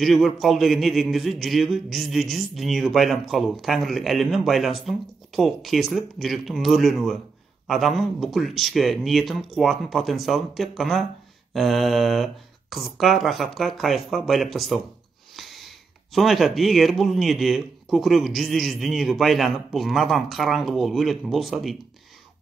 жүрегі өліп қалу деген не деген кезде жүрегі жүзде жүз дүниеге байланып қалу тәңірлік әлеммен байланыстың толық кесіліп жүректің мөрленуі. Адамның бүкіл ішкі ниетін қуатын потенциалын тек қана ә, қызыққа рахатқа кайфқа байлап тастау. Соны айтады егер бұл дүниеде көкірегі жүзде жүз дүниеге байланып бұл надан қараңғы болып өлетін болса дейді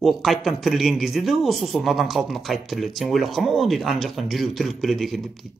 ол қайттан тірілген кезде де осы сол надан қалпына қайтып тіріледі. Сен ойлап қалма оны дейді ана жақтан жүрегі тіріліп келеді екен деп дейді.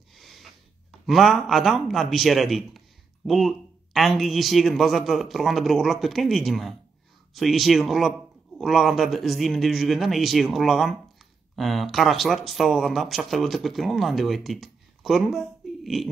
Мына адам мына бейшара дейді. Бұл әңгі ешегін базарда тұрғанда бір ұрлап кеткен видимо сол ешегін ұрлап ұрлағандарды іздеймін деп жүргенде ана ешегін ұрлаған ә, қарақшылар ұстап алғанда пышақтап өлтіріп кеткен ғой мынаны деп айтты дейді. Көрдің ба?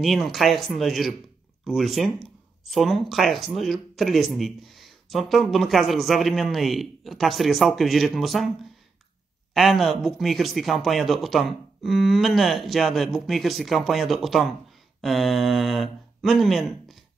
Ненің қайғысында жүріп өлсең соның қайғысында жүріп тірілесің дейді. Сондықтан бұны қазіргі современный тәпсірге салып келіп жіберетін болсаң әні букмекерский компанияда ұтам міне жаңағыдай букмекерский компанияда ұтам ә, міне мен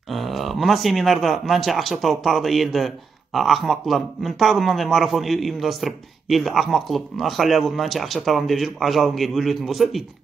ә, мына семинарда мынанша ақша тауып тағы да елді ақымақ қыламын. Міне тағы да мынандай марафон ұйымдастырып елді ақымақ қылып халяву мынанша ақша табамын деп жүріп ажалың келіп өлетін болса дейді.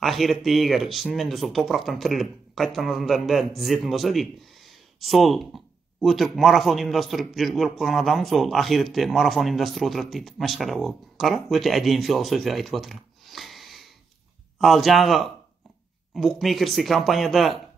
Ақиретте егер шынымен де сол топырақтан тіріліп қайтадан адамдардың бәрін тізетін болса дейді. Сол өтірік марафон ұйымдастырып жүріп өліп қалған адамың сол ақиретте марафон ұйымдастырып отырады дейді. Масқара болып қара өте әдемі философия айтып жатыр ал жаңағы букмекерский компанияда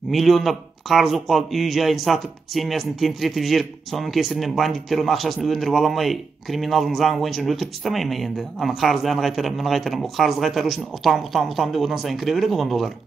миллиондап қарыз болып қалып үй жайын сатып семьясын тентіретіп жіберіп соның кесірінен бандиттер оның ақшасын өндіріп ала алмай криминалдың заңы бойынша өлтіріп тастамай ма енді? Ана қарызды аны қайтарамын міне қайтарамын ол қарызды қайтару үшін ұтамын ұтамын ұтамын деп одан сайын кіре береді ғой олар.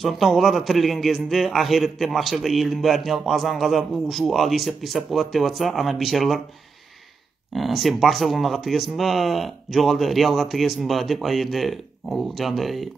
Сондықтан олар да тірілген кезінде ақиретте мақшарда елдің бәрін жиналып азан қазан у шу ал есеп қисап болады деп жатса ана бейшаралар ә, сен барселонаға тігесің ба жоқ әлде реалға тігесің ба деп ана жерде ол жаңағыдай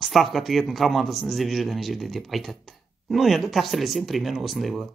ставка тігетін командасын іздеп жүреді ана жерде деп айтады. Ну енді тәпсірлесең примерно осындай болады.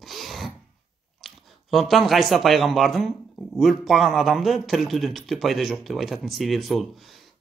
Сондықтан ғайса пайғамбардың өліп қалған адамды тірілтуден түк те пайда жоқ деп айтатын себебі сол.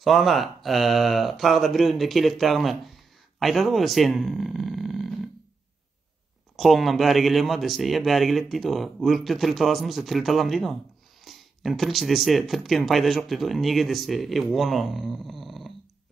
Сол ана ә, тағы да біреуінде келеді дағыны. Айтады ғой сен қолыңнан бәрі келе ма? десе иә бәрі келеді дейді ғой. Өлікті тірілте аласың ба десе тірілте аламын дейді ғой. Енді тірілші десе тірілткен пайда жоқ дейді ғой. Неге? десе е оны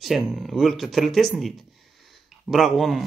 сен өлікті тірілтесің дейді. Бірақ оның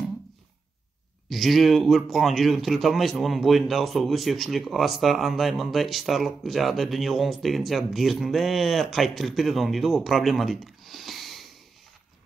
жүрегі өліп қалған жүрегін тірілте алмайсың оның бойындағы сол өсекшілік асқа андай мындай іштарлық жаңағыдай дүние қоңыз деген сияқты дертінің бәрі қайтып тіріліп кетеді оның дейді ол проблема дейді.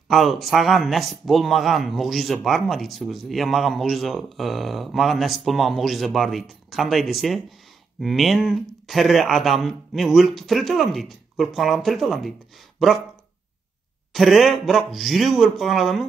Ал саған нәсіп болмаған мұғжиза бар ма дейді сол кезде? Иә маған мұғжиза ә, маған нәсіп болмаған мұғжиза бар дейді. Қандай десе мен тірі адам мен өлікті тірілте аламын дейді. Өліп қалған адамды тірілте аламын дейді. Бірақ тірі бірақ жүрегі өліп қалған адамның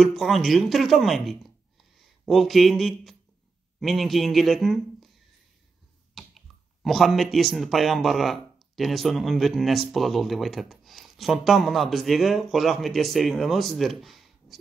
өліп қалған жүрегін тірілте алмаймын дейді. Ол кейін дейді менен кейін келетін мұхаммед есімді пайғамбарға және соның үмбетіне нәсіп болады ол деп айтады. Сондықтан мына біздегі қожа ахмет яссауидің сіздер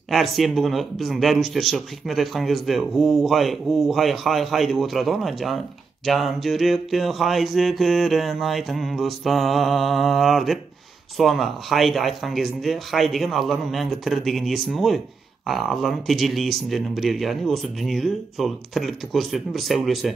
әр сенбі күні біздің дәруіштер шығып хикмет айтқан кезде ху хай ху хай хай хай деп отырады ғой жан, жан жүректі хай зікірін айтың достар деп сол ана хайды айтқан кезінде хай деген алланың мәңгі тірі деген есімі ғой. Алланың тежелли есімдерінің біреуі яғни осы дүниеге сол тірлікті көрсететін бір сәулесі.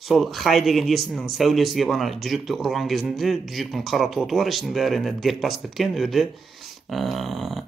Сол хай деген есімнің сәулесі келіп ана жүректі ұрған кезінде жүректің қара тоты бар ішінің бәрі дерт басып кеткен ол жерде ә,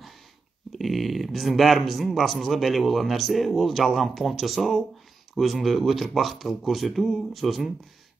біздің бәріміздің басымызға бәле болған нәрсе ол жалған понт жасау өзіңді өтірік бақытты қылып көрсету сосын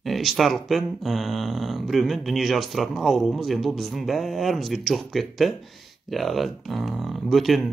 іштарлықпен ә, біреумен дүние жарыстыратын ауруымыз енді ол біздің бәрімізге жұғып кетті. Жаңағы ә, бөтен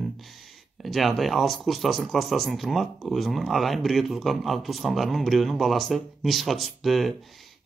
жаңағыдай алыс курстасың класстасың тұрмақ өзіңнің ағайын бірге туған туысқандарыңның біреуінің баласы нишқа түсіпті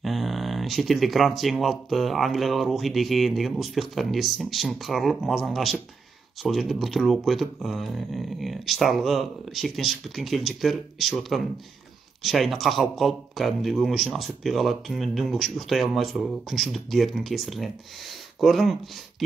ә, шетелде грант жеңіп алыпты англияға барып оқиды екен деген успехтарын естісең ішің тарылып мазаң қашып сол жерде біртүрлі болып кетіп ә, іштарлығы шектен шығып кеткен келіншектер ішіп отқан шайына қақалып қалып кәдімгідей өңешінен ас өтпей қалады түнімен дөңбекшіп ұйықтай алмай сол күншілдік дертінің кесірінен. Көрдің?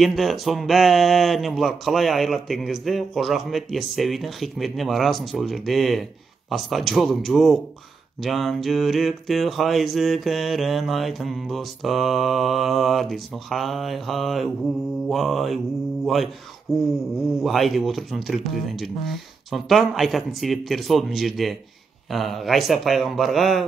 Енді соның бәрінен бұлар қалай айырылады деген кезде қожа ахмет яссауидің хикметіне барасың сол жерде. Басқа жолың жоқ. Жан жүректі хай зікірін айтың достар. Дейсің хай хай ху хай ху хай ху ху хай деп отырып соны тіріліп кетеді ана жерде. сондықтан айтатын себептері сол мына жерде. Ғайса пайғамбарға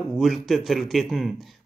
өлікті тірілтетін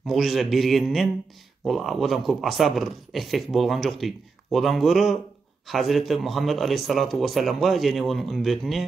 мұғжиза бергенінен ол одан көп аса бір эффект болған жоқ дейді. Одан гөрі хазіреті мұхаммед алейхисалату уассаламға және оның үмбетіне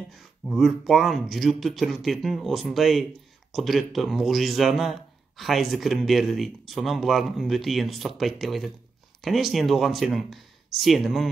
өліп қалған жүректі тірілтетін осындай құдіретті мұғжизаны хай зікірін берді дейді. Сонан бұлардың үмбеті енді ұстатпайды деп айтады. Конечно енді оған сенің сенімің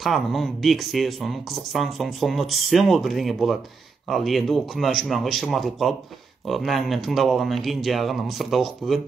танымың бекісе соның қызықсаң соның соңына түссең ол бірдеңе болады. Ал енді ол күмән шүмәнға шырматылып қалып мына әңгімені тыңдап алғаннан кейін жаңағы ана мысырда оқып келген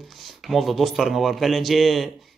молда достарыңа барып пәленше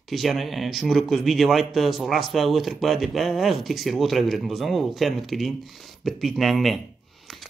кеше ана шүңірек көз би деп айтты сол рас па өтірік па деп бәрін тексеріп отыра беретін болсаң ол қияметке дейін бітпейтін әңгіме.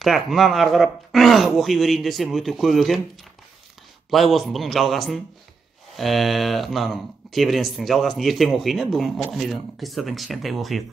Так мынаны ары қарап оқи берейін десем өте көп екен. Былай болсын бұның жалғасын мынаның тебіреністің жалғасын ертең оқиын иә бүгін неден қиссадан кішкентай оқиық.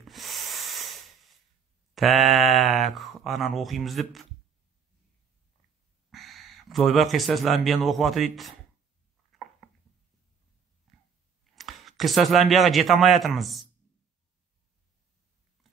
Так ананы оқимыз деп. Жойбай қиссасыл әмбияны оқып жатыр дейді. Қиссасыл әмбияға жете алмай жатырмыз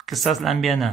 қиссасыл әмбияны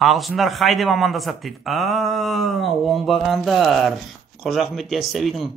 ағылшындар хай деп амандасады дейді. А оңбағандар. Қожа ахмет яссауидің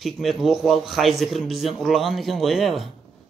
хикметін оқып алып хай зікірін бізден ұрлаған екен ғой иә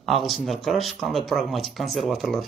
ағылшындар қарашы қандай прагматик консерваторлар.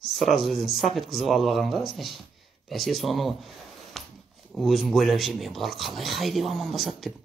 Сразу өзін сап еткізіп алып алғанға бәсе соны өзім ойлап жүрмін мен бұлар қалай хай деп амандасады деп.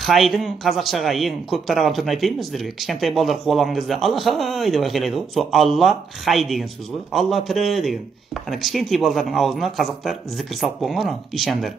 Хайдың қазақшаға ең көп тараған түрін айтайын ба сіздерге? Кішкентай балалар қуалаған кезде аллахай деп айқайлайды ғой. Сол алла хай деген сөз ғой. Алла тірі деген. Ана кішкентай балалардың аузына қазақтар зікір салып қойған ғой ишандар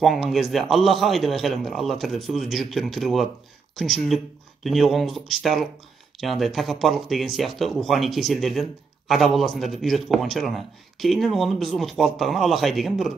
қуанған кезде аллахай деп айқайлаңдар. Алла тірі деп. Сол кезде жүректерің тірі болады. Күншілдік дүниеқоңыздық іштарлық. Жаңағыдай тәкаппарлық деген сияқты рухани кеселдерден ада боласыңдар деп үйретіп қойған шығар ана. Кейіннен оны біз ұмытып қалдық та аллахай деген бір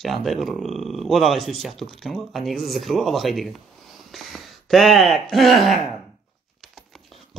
жаңағыдай бір одағай сөз сияқты күткен ғой. Ал негізі зікір ғой алақай деген. Так.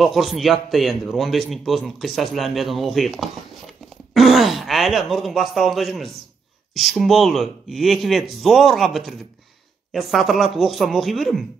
Құрсын ұятты енді бір. 15 минут болсын қиссасул оқиық. Әлі нұрдың бастауында жүрміз. Үш күн болды. Екі бет зорға бітірдік. Енді сатырлатып оқысам оқи беремін.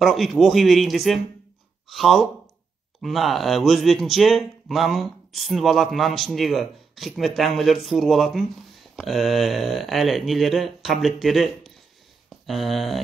Бірақ өйтіп оқи берейін десем халық мына өз бетінше мынаның түсініп алатын мынаның ішіндегі хикметті әңгімелерді суырып алатын ә, әлі нелері қабілеттері ә,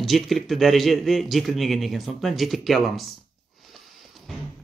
жеткілікті дәрежеде жетілмеген екен. Сондықтан жетекке аламыз.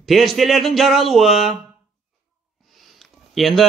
Періштелердің жаралуы. Енді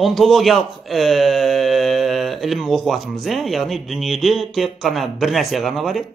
онтологиялық ә, ілім оқып жатырмыз иә яғни дүниеде тек қана бір нәрсе ғана бар еді.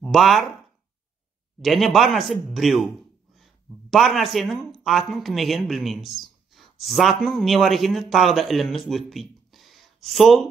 Бар және бар нәрсе біреу. Бар нәрсенің атының кім екенін білмейміз. Затының не бар екеніне тағы да іліміміз өтпейді. Сол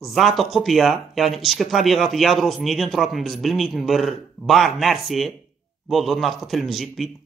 заты құпия яғни ішкі табиғаты ядросы неден тұратынын біз білмейтін бір бар нәрсе болды одан артқа тіліміз жетпейді.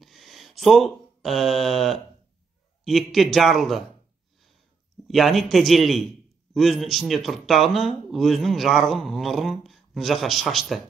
Сол ә, екіге жарылды. Яғни тәжелли өзінің ішінде тұрды өзінің жарығын нұрын мына жаққа шашты.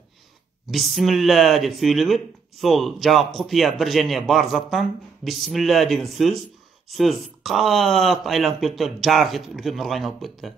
Бисмилля деп сөйлеп еді сол жаңағы құпия бір және бар заттан бисмилля деген сөз сөз қатты айланып кетті жарқ етіп үлкен нұрға айналып кетті.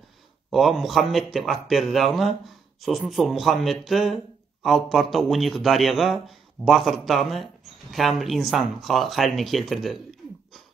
Оған мұхаммед деп ат берді дағыны. Сосын сол мұхаммедті алып барды да он екі дарияға батырды дағыны кәміл инсан халіне келтірді.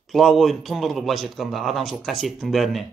Тұла бойын тұндырды былайша айтқанда адамшылық қасиеттің бәріне.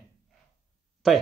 Тай.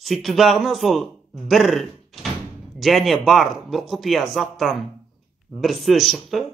Сөйтті дағыны сол бір және бар бір құпия заттан бір сөз шықты.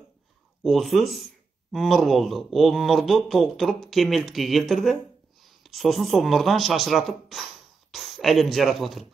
Ол сөз нұр болды. Ол нұрды толықтырып кемелдікке келтірді. Сосын сол нұрдан шашыратып туф, туф, әлемді жаратып жатыр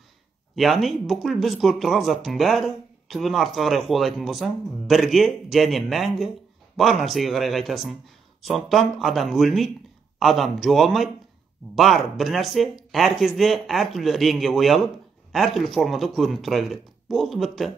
яғни бүкіл біз көріп тұрған заттың бәрі түбін артқа қарай қуалайтын болсаң бірге және мәңгі бар нәрсеге қарай қайтасың. Сондықтан адам өлмейді адам жоғалмайды. Бар бір нәрсе әр кезде әртүрлі реңге оялып әртүрлі формада көрініп тұра береді. Болды бітті.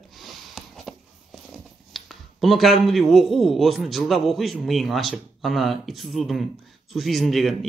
Бұны кәдімгідей оқу осыны жылдап оқисың миың ашып ана ицузудың суфизм деген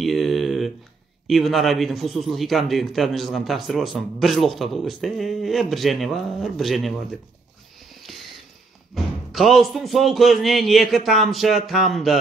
ибн арабидің фусусул хикам деген кітабына жазған тәпсірі бар соны бір жыл оқытады ғой өстіп бір және бар бір және бар деп. Қауыстың сол көзінен екі тамшы тамды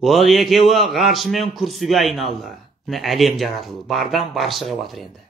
ол екеуі ғаршы мен күрсіге айналды. Міне әлем жаратылды бардан бар шығып жатыр енді.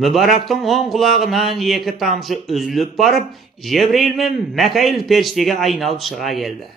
Мүбарактың оң құлағынан екі тамшы үзіліп барып жебірейіл мен мәкәйіл періштеге айналып шыға келді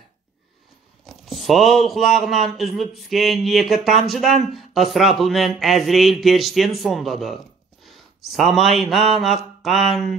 сол құлағынан үзіліп түскен екі тамшыдан ысрапыл мен әзірейіл періштені сомдады самайынан аққан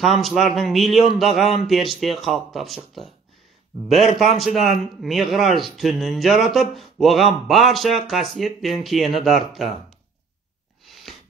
тамшылардың миллиондаған періште қалықтап шықты бір тамшыдан миғраж түнін жаратып оған барша қасиет пен киені дартты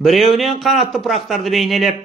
біреуінен қанатты пырақтарды бейнелеп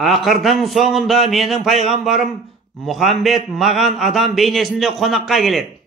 ақырдың соңында менің пайғамбарым мұхаммед маған адам бейнесінде қонаққа келеді.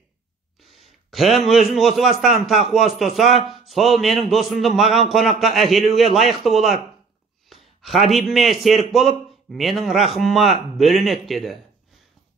Кім өзін осы бастан тақуа ұстаса сол менің досымды маған қонаққа әкелуге лайықты болады. Хабибіме серік болып менің рахымыма бөленеді деді.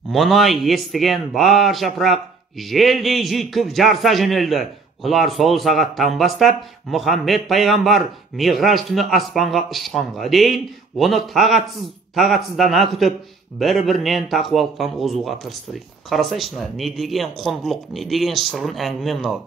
Мұны естіген бар жапырақ желдей жүйткіп жарыса жөнелді. Олар сол сағаттан бастап мұхаммед пайғамбар миғраж түні аспанға ұшқанға дейін оны тағатсыз тағатсыздана күтіп бір бірінен тақуалықтан озуға тырысты дейді. Қарасайшы мына не деген құндылық не деген шырын әңгіме мынау?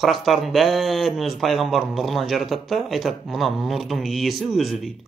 Пырақтардың бәрін өзі пайғамбар нұрынан жаратады да айтады мына нұрдың иесі өзі дейді.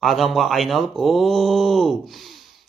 Адамға айналып о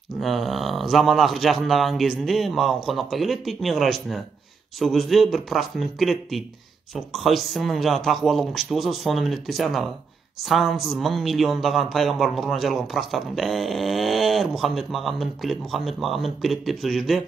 заман ақыр жақындаған кезінде маған қонаққа келеді дейді миғраж түні. Сол кезде бір пырақты мініп келеді дейді. Сол қайсысыңның жаңағы тақуалығың күшті болса соны мінеді десе ана сансыз мың миллиондаған пайғамбар нұрынан жаралған пырақтардың бәрі мұхаммед маған мініп келеді мұхаммед маған мініп келеді деп сол жерде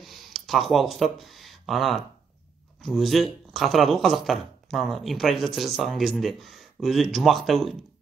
тақуалық ұстап ана өзі қатырады ғой қазақтар. Ана импровизация жасаған кезінде. Өзі жұмақта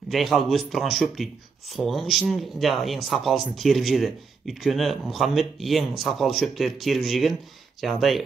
жайқалып өсіп тұрған шөп дейді. Соның ішін жаңағы ең сапалысын теріп жеді. Өйткені мұхаммед ең сапалы шөптерді теріп жеген жаңағыдай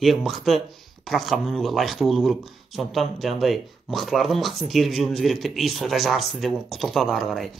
ең мықты пыраққа мінуге лайықты болу керек. Сондықтан жаңағыдай мықтылардың мықтысын теріп жеуіміз керек деп и сода жарысты деп оны құтыртады ары қарай.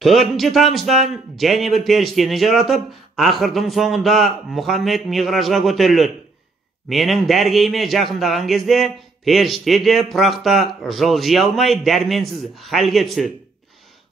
Төртінші тамшыдан және бір періштені жаратып ақырдың соңында мұхаммед миғражға көтеріледі. Менің дәргейіме жақындаған кезде періште де пырақта жылжи алмай дәрменсіз халге түседі.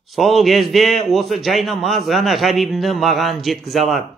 Сол кезде осы жайнамаз ғана хабибімді маған жеткізе алады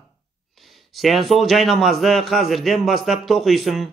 сен сол жайнамазды қазірден бастап тоқисың.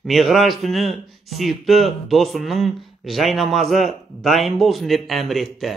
Миғраж түні сүйікті досымның жайнамазы дайын болсын деп әмір етті.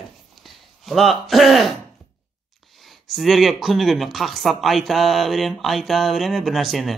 Мына сіздерге күніге мен қақсап айта берем айта беремін бір нәрсені.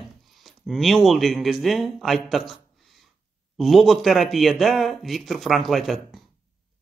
Не ол деген кезде айттық. Логотерапияда виктор франкл айтады.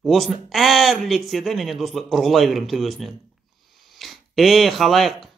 Осыны әр лекцияда мен енді осылай ұрғылай беремін төбесінен. Ей халайық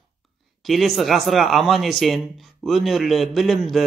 келесі ғасырға аман есен өнерлі білімді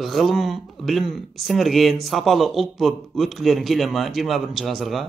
ғылым білім сіңірген сапалы ұлт болып өткілерің келе ма жиырма бірінші ғасырға?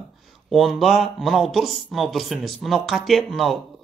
Онда мынау дұрыс мынау дұрыс емес. Мынау қате мынау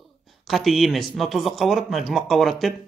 қате емес. Мынау тозаққа барады мынау жұмаққа барады деп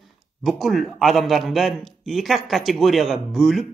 бүкіл адамдардың бәрін екі ақ категорияға бөліп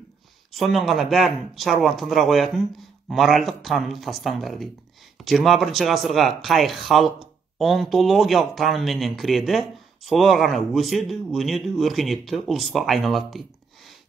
сонымен ғана бәрін шаруаны тындыра қоятын моральдық танымды тастаңдар дейді. Жиырма бірінші ғасырға қай халық онтологиялық танымменен кіреді? Солар ғана өседі өнеді өркениетті ұлысқа айналады дейді.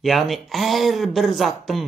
Яғни әрбір заттың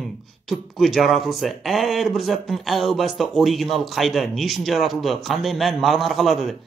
түпкі жаратылысы әрбір заттың әу баста оригиналы қайда не үшін жаратылды қандай мән мағына арқалады?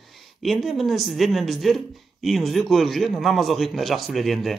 Енді міне сіздер мен біздер үйіңізде көріп жүрген намаз оқитындар жақсы біледі енді.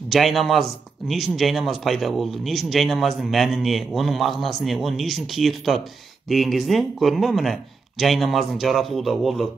Жайнамаз не үшін жайнамаз пайда болды не үшін жайнамаздың мәні не оның мағынасы не оны не үшін кие тұтады деген кезде көрдің ба міне жайнамаздың жаратылуы да ол да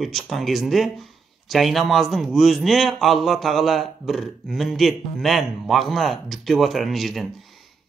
шыққан кезінде жайнамаздың өзіне алла тағала бір міндет мән мағына жүктеп жатыр ана жерден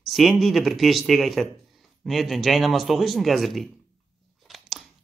сен дейді бір періштеге айтады міне жайнамаз оқисың қазір дейді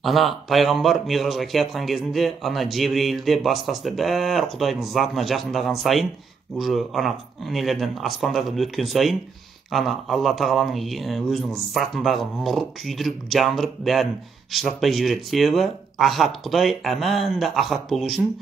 ана пайғамбар миғражға келе кезінде ана жебірейіл де басқасы да бәрі құдайдың затына жақындаған сайын уже ана нелерден аспандардан өткен сайын ана алла тағаланың өзінің затындағы нұр күйдіріп жандырып бәрін шыдатпай жібереді себебі ахат құдай әмәнда ахат болу үшін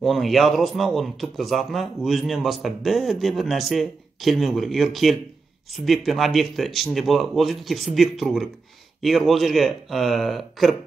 оның ядросына оның түпкі затына өзінен басқа бірде бір нәрсе келмеу керек. Егер келіп субъект пен объекті ішінде бола ол жерде тек субъект тұру керек. Егер ол жерге ә, кіріп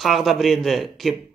тағы да бір енді келіп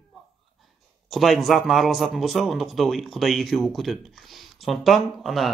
құдайдың затына араласатын болса онда құдай, құдай екеу болып кетеді сондықтан ана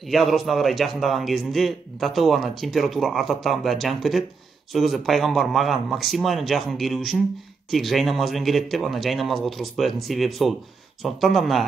ядросына қарай жақындаған кезінде до того ана температура артады бәрі жанып кетеді. Сол кезде пайғамбар маған максимально жақын келу үшін тек жайнамазбен келеді деп ана жайнамазға отырғызып қоятын себебі сол. Сондықтан да мына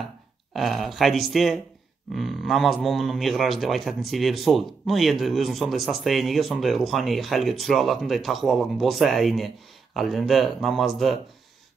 ә, хадисте намаз момынның миғражы деп айтатын себебі сол. Ну енді өзің сондай состояниеге сондай рухани халге түсіре алатындай тақуалығың болса әрине ал енді намазды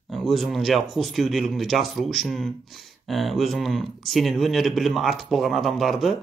өзіңнің жаңағы қуыс кеуделігіңді жасыру үшін өзіңнің сенен өнері білімі артық болған адамдарды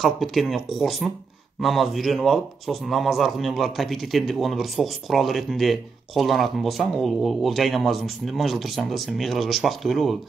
қалып кеткеніңе қорсынып намазды үйреніп алып сосын намаз арқылы мен бұларды тәпит етемін деп оны бір соғыс құралы ретінде қолданатын болсаң ол ол, ол жай намаздың үстінде мың жыл тұрсаң да сен миғражға шпақ түгілі ол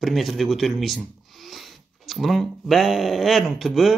бір метрде көтерілмейсің. Бұның бәрінің түбі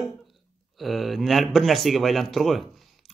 ә, бір нәрсеге байланып тұр ғой.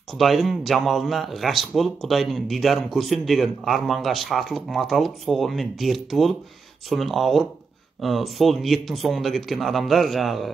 Құдайдың жамалына ғашық болып құдайдың дидарын көрсем деген арманға шатылып маталып соғымен дертті болып сонымен ауырып ә, сол ниеттің соңында кеткен адамдар жаңағы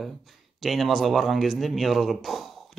жай намазға барған кезінде миғражға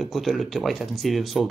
көтеріледі деп айтатын себебі сол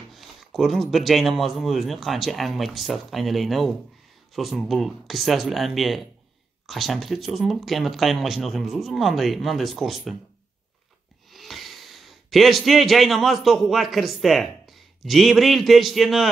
көрдіңіз бір жай намаздың өзіне қанша әңгіме айтып тастадық айналайын ау сосын бұл кисасул әмбия қашан бітеді сосын бұл қиямет қайымға шейін оқимыз ғой мынандай мынандай скоростьпен періште жай намаз тоқуға кірісті жебірейіл періштені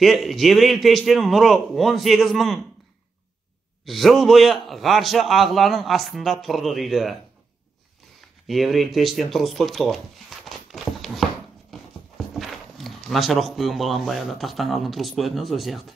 жебірейіл періштенің нұры 18 мың жыл бойы ғаршы ағланың астында тұрды дейді жебірейіл періштені тұрғызып қойыпты ғой нашар оқып келген болған баяғыда тақтаның алдына тұрғызып қоятын сол сияқты.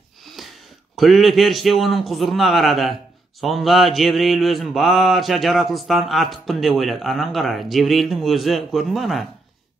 Күллі періште оның құзырына қарады. Сонда жебірейіл өзін барша жаратылыстан артықпын деп ойлады. Анан қара жебірейілдің өзі көрдің ба ана?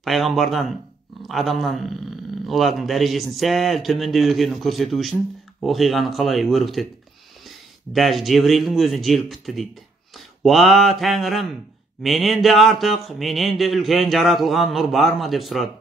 Пайғамбардан адамнан олардың дәрежесін сәл төмендеу екенін көрсету үшін оқиғаны қалай өрбітеді? Даже жебірейілдің өзіне бітті дейді. Уа тәңірім! Менен де артық менен де үлкен жаратылған нұр бар ма деп сұрады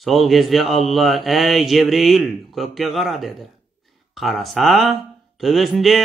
сол кезде алла әй жебірейіл көкке қара деді қараса төбесінде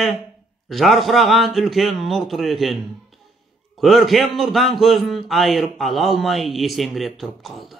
жарқыраған үлкен нұр тұр екен көркем нұрдан көзін айырып ала алмай есеңгіреп тұрып қалды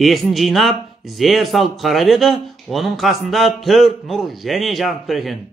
есін жинап зер салып қарап еді оның қасында төрт нұр және жанып тұр екен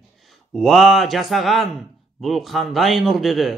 уа жасаған бұл қандай нұр деді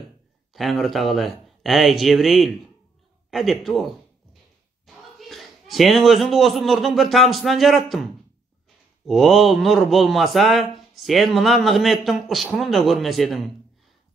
тәңір тағала әй жебірейіл әдепті бол сенің өзіңді осы нұрдың бір тамшысынан жараттым ол нұр болмаса сен мына нығметтің ұшқынын да көрмес едің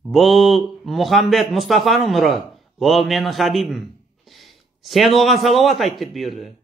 бұл мұхаммед мұстафаның нұры ол менің хабибім сен оған салауат айт деп бұйырды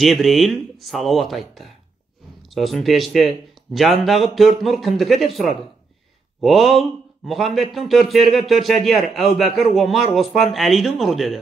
жебірейіл салауат айтты сосын періште жанындағы төрт нұр кімдікі деп сұрады ол мұхаммедтің төрт серігі төрт шадияр әубәкір омар оспан әлидің нұры деді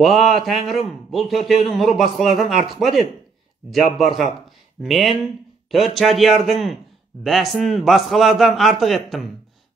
уа тәңірім бұл төртеуінің нұры басқалардан артық па деді жаббар хақ мен төрт шадиярдың бәсін басқалардан артық еттім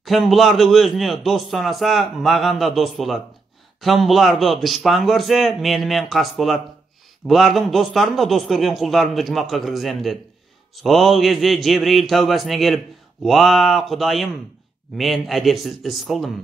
кім бұларды өзіне дос санаса маған да дос болады кім бұларды дұшпан көрсе менімен қас болады бұлардың достарын да дос көрген құлдарымды жұмаққа кіргіземін деді сол кезде жебірейіл тәубасына келіп уа құдайым мен әдепсіз іс қылдым.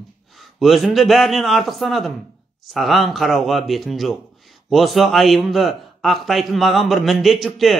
Өзімді бәрінен артық санадым. Саған қарауға бетім жоқ. Осы айыбымды ақтайтын маған бір міндет жүкте.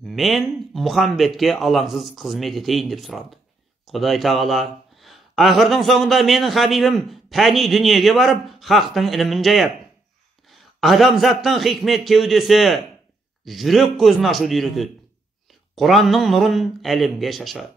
Мен мұхамбетке алаңсыз қызмет етейін деп сұрады құдай тағала ақырдың соңында менің хабибім пәни дүниеге барып хақтың ілімін жаяды. Адамзаттың хикмет кеудесі жүрек көзін ашуды үйретеді. Құранның нұрын әлемге шашады.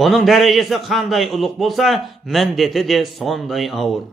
Оның дәрежесі қандай ұлық болса міндеті де сондай ауыр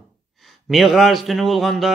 миғраж түні болғанда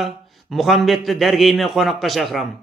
мұхамбетті дәргейме қонаққа шақырамын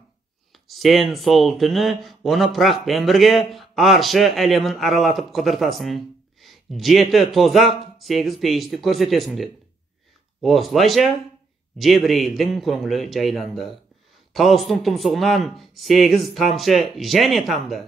сен сол түні оны пырақпен бірге аршы әлемін аралатып қыдыртасың жеті тозақ сегіз пейішті көрсетесің деді осылайша жебірейілдің көңілі жайланды тауыстың тұмсығынан сегіз тамшы және тамды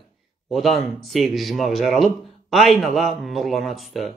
одан сегіз жұмақ жаралып айнала нұрлана түсті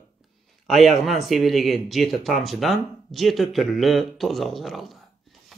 аяғынан себелеген жеті тамшыдан жеті түрлі тозақ жаралды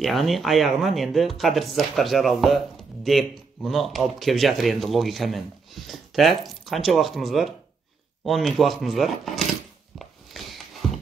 яғни аяғынан енді қадірсіз заттар жаралды деп мұны алып келіп жатыр енді логикамен так қанша уақытымыз бар он минут уақытымыз бар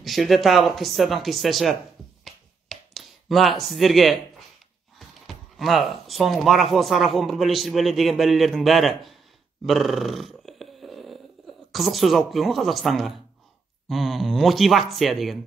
осы жерде тағы бір қиссадан қисса шығады мына сіздерге мына соңғы марафон сарафон бір бәле бәле деген бәлелердің бәрі бір қызық сөз алып келген ғой қазақстанға. Мотивация деген.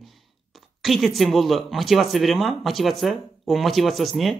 Қит етсең болды мотивация бере ма? Мотивация? Ол мотивациясы не?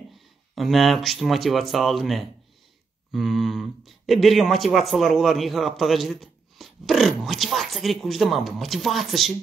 Мә күшті мотивация алды мә. Е берген мотивациялар олардың екі аптаға жетеді. Бір мотивация керек болып жатыр маған бір мотивация ше?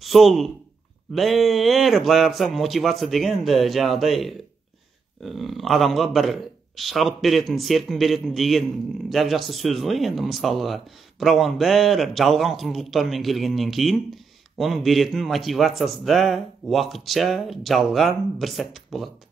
Сол бәрі былай қарасаң мотивация деген енді жаңағыдай адамға бір шабыт беретін серпін беретін деген жап жақсы сөз ғой енді мысалға. Бірақ оның бәрі жалған құндылықтармен келгеннен кейін оның беретін мотивациясы да уақытша жалған бір сәттік болады.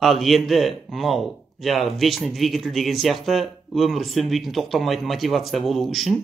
Ал енді мынау жаңағы вечный двигатель деген сияқты өмір сөнбейтін тоқтамайтын мотивация болу үшін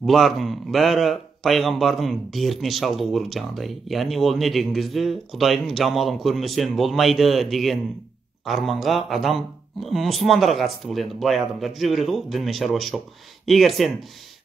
бұлардың бәрі пайғамбардың дертіне шалдығу керек жаңағыдай. Яғни ол не деген кезде құдайдың жамалын көрмесем болмайды деген арманға адам мұсылмандарға қатысты бұл енді былай адамдар жүре береді ғой дінмен шаруасы жоқ. Егер сен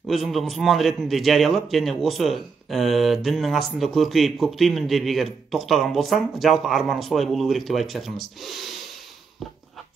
өзіңді мұсылман ретінде жариялап және осы ә, діннің астында көркейіп көктеймін деп егер тоқтаған болсаң жалпы арманың солай болу керек деп айтып жатырмыз.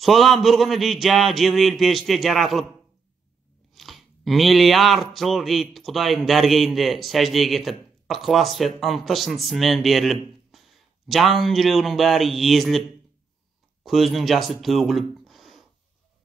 Содан бір күні дейді жаңағы жебірейіл періште жаратылып миллиард жыл дейді құдайдың дәргейінде сәждеге кетіп ықыласпен ынты шынтысымен беріліп жан жүрегінің бәрі езіліп көзінің жасы төгіліп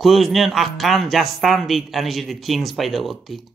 көзінен аққан жастан дейді. Ана жерде теңіз пайда болды дейді.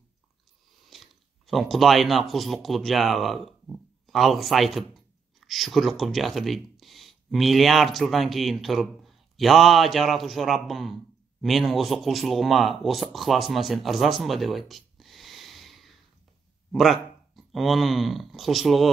Соны құдайына құлшылық қылып жаңағы алғыс айтып шүкірлік қылып жатыр дейді. Миллиард жылдан кейін тұрып я жаратушы раббым менің осы құлшылығыма осы ықыласыма сен ырзасың ба? деп айтты бірақ оның құлшылығы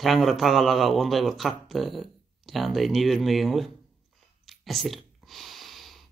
тәңірі тағалаға ондай бір қатты жаңағыдай не бермеген ғой. Әсер.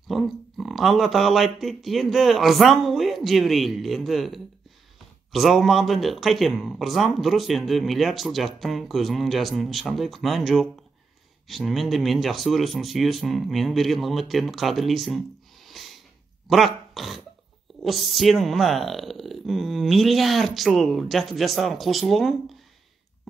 Алла тағала айтты дейді енді ырзамын ғой енді жебірейіл. Енді ырза болмағанда енді қайтемін. Ырзамын дұрыс енді миллиард жыл жаттың көзіңнің жасын ешқандай күмән жоқ. Шынымен де мені жақсы көресің сүйесің менің берген нығметтерімді қадірлейсің. Бірақ осы сенің мына миллиард жыл жатып жасаған құлшылығың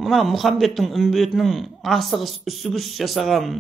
мына мұхаммедтің үмбетінің асығыс үсігіс жасаған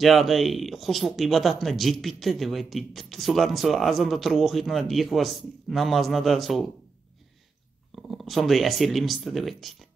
жаңағыдай құлшылық ғибадатына жетпейді деп айтты. Тіпті солардың сол азанда тұрып оқитын екі бас намазына да сол сондай әсерлі емес та деп айтты дейді.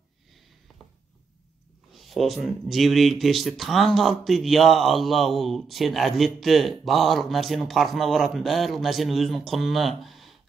Сосын жебірейіл періште таң қалды дейді. Я алла ол сен әділетті барлық нәрсенің парқына баратын барлық нәрсені өзінің құнына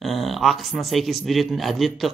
ә, ақысына сәйкес беретін әділетті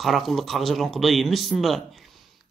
қарақылды қақ жарған құдай емессің ба?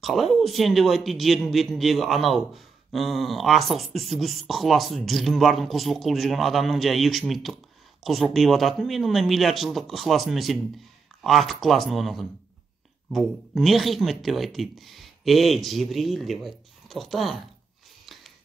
Қалай ол сен? деп айтты. Жердің бетіндегі анау асығыс үсігіс ықылассыз жүрдім бардым құлшылық қылып жүрген адамның жаңағы екі үш минуттық құлшылық ғибадатын менің мына миллиард жылдық ықыласыммен сен артық қыласың оныкін бұл не хикмет деп айтты дейді. Ей жебірейіл деп айтты тоқта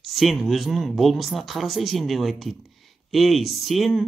сен өзіңнің болмысыңа қарасайсың деп айтты дейді. Ей сен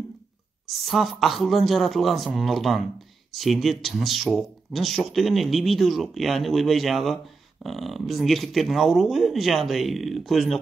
саф ақылдан жаратылғансың нұрдан. Сенде жыныс жоқ. Жыныс жоқ деген не либидо жоқ. Яғни ойбай жаңағы біздің еркектердің ауруы ғой енді жаңағыдай көзіне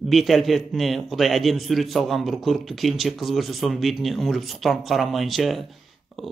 бет әлпетіне құдай әдемі сурет салған бір көрікті келіншек қыз көрсе соның бетіне үңіліп сұқтанып қарамайынша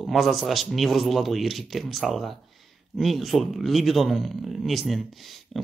мазасы қашып невроз болады ғой еркектер мысалға не сол либидоның несінен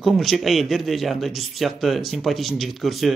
көңілшек әйелдер де жаңағыдай жүсіп сияқты симпатичный жігіт көрсе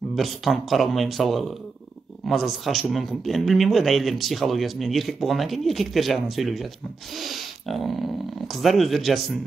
бір сұқтанып қарай алмай мысалға мазасы қашуы мүмкін енді білмеймін ғой енді әйелдердің психологиясын мен еркек болғаннан кейін еркектер жағынан сөйлеп жатырмын қыздар өздері жазсын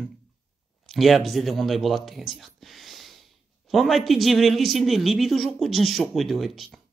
иә бізде де ондай болады деген сияқты. Соны айтты дейді жебірелге сенде либидо жоқ қой жыныс жоқ қой деп айтты дейді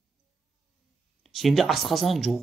сенде асқазан жоқ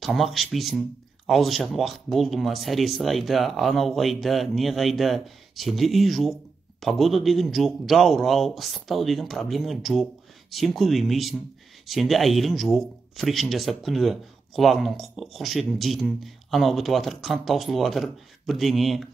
тамақ ішпейсің ауыз ашатын уақыт болды ма сәресі қайда анау қайда не қайда? Сенде үй жоқ погода деген жоқ жаурау ыстықтау деген проблема жоқ. Сен көбеймейсің сенде әйелің жоқ фрикшн жасап күніге құлағыңның құрыш етін жейтін анау бітіп жатыр қант таусылып жатыр бірдеңе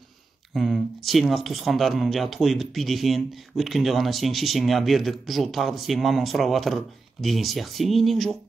сенің ақ туысқандарыңның жаңағы тойы бітпейді екен. Өткенде ғана сенің шешеңе бердік. Бұл жолы тағы да сенің мамаң сұрап жатыр деген сияқты. Сенің енең жоқ.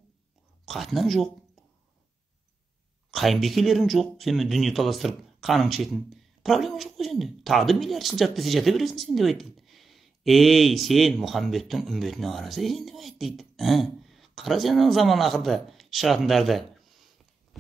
Қатының жоқ. Қайынбикелерің жоқ. Сенімен дүние таластырып қаның ішетін. Проблема жоқ қой сенде. Тағы да миллиард жыл жат десе жата бересің сен деп айтты дейді. Ей сен мұхаммедтің үмбетіне қарасай сен деп айтты дейді. Қара сен ана заман ақырда шығатындарды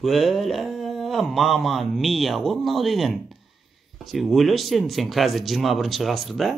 уәлә мама мия ғой мынау деген сен ойлашы сен сен қазір жиырма бірінші ғасырда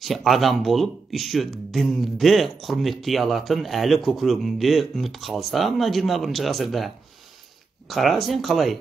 сен адам болып еще дінді құрметтей алатын әлі көкірегіңде үміт қалса мына жиырма бірінші ғасырда қара сен қалай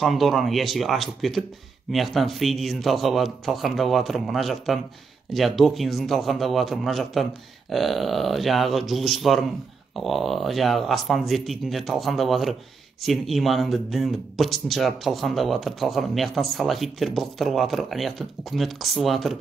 пандораның ящигі ашылып кетіп мына жақтан фрейдизм талқандап жатыр мына жақтан жаңағы докинздің талқандап жатыр мына жақтан ә, жаңағы жұлдызшылардың ә, жаңағы аспанды зерттейтіндер талқандап жатыр. Сенің иманыңды дініңді быт шығарып талқандап жатыр талқандап мына жақтан салафиттер былықтырып жатыр ана жақтан үкімет қысып жатыр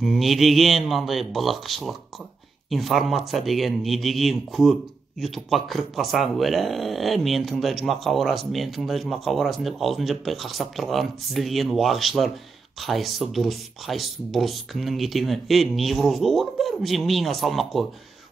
не деген мынандай былықшылық информация деген не деген көп ютубқа кіріп қалсаң уәлә мені тыңда жұмаққа барасың мені тыңда жұмаққа барасың деп аузын жаппай қақсап тұрған тізілген уағызшылар қайсысы дұрыс қайсысы бұрыс кімнің етегіне е невроз ғой оның бәрі миыңа салмақ қой.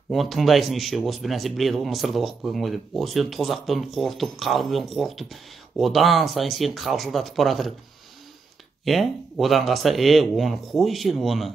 Оны тыңдайсың еще осы бір нәрсе біледі ғой мысырда оқып келген ғой деп. Ол сені тозақпен қорқытып қабірмен қорқытып одан сайын сені қалшылдатып бара жатыр иә одан қалса е оны қой сен оны.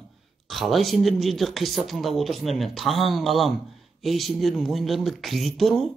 Қалай сендер мына жерде қисса тыңдап отырсыңдар мен таң қаламын ей сендердің мойындарыңда кредит бар ғой?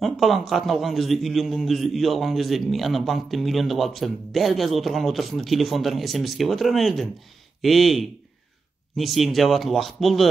Балаң қатын алған кезде үйленген кезде үй алған кезде ана банктен миллиондап алып тастадың дәл қазір отырған отырысында телефондарың смс келіп жатыр ана жерден? Ей несиеңді жабатын уақыт болды.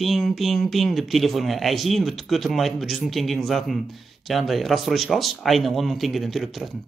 Пиң пиң пиң деп телефоныңа әшейін бір түкке тұрмайтын бір жүз мың теңгенің затын жаңағыдай рассрочка алшы айына он мың теңгеден төлеп тұратын.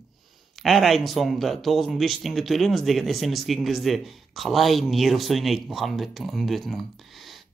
Әр айдың соңында тоғыз мың бес жүз теңге төлеңіз деген смс келген кезде қалай нервісі ойнайды мұхаммедтің үмбетінің.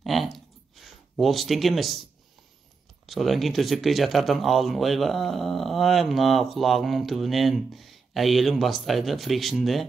Ә? Ол ештеңке емес. Содан кейін төсекке жатардан алдын ойбай мына құлағыңның түбінен әйелің бастайды фрикшнді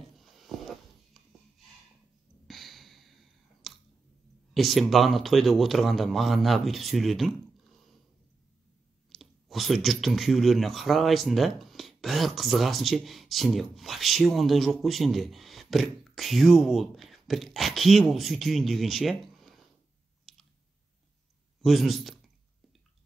е сен бағана тойда отырғанда маған неғып үйтіп сөйледің? Осы жұрттың күйеулеріне қарайсың да бәрі қызығасың ше сенде вообще ондай жоқ қой сенде. Бір күйеу болып бір әке болып сөйтейін деген ше? Өзіміз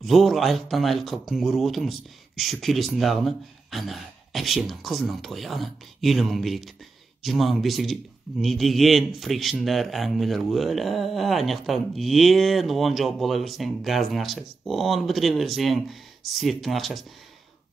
зорға айлықтан айлыққа күн көріп отырмыз. Еще келесіндағыны ана әпшемнің қызының тойы ана елу мың берейік деп. Жиырма мың берсек не деген фрикшндар әңгімелер өлә ана жақтан енді оны жауап бола берсең газдың ақшасы оны бітіре берсең светтің ақшасы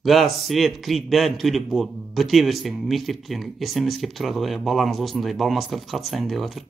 газ свет кредит бәрін төлеп болып біте берсең мектептен смс келіп тұрады ғой балаңыз осындай балмаскаға қатысайын деп жатыр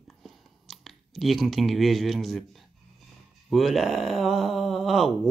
екі мың теңге беріп жіберіңіз деп өлә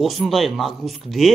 осындай нагрузкіде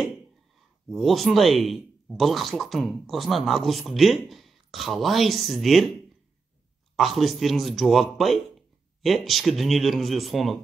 осындай былықшылықтың осындай нагрузкіде қалай сіздер ақыл естеріңізді жоғалтпай е ішкі дүниелеріңізге соны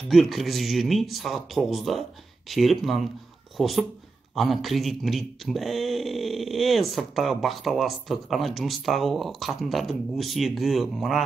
түгел кіргізіп жібермей сағат тоғызда келіп мынаны қосып ана кредит мредиттің бәрі сырттағы бақталастық ана жұмыстағы қатындардың өсегі мына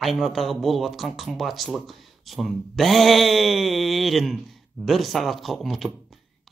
айналадағы болып жатқан қымбатшылық соның бәрін бір сағатқа ұмытып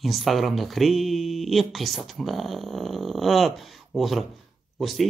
инстаграмда кіріп қисса тыңдап отырып осы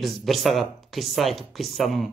біз бір сағат қисса айтып қиссаның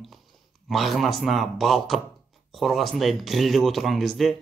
мағынасына балқып қорғасындай дірілдеп отырған кезде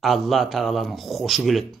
алла тағаланың хошы келеді.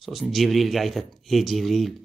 Сосын жебірейілге айтады е жебірейіл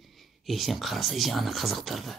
ей сен қарасайшы ана қазақтарды?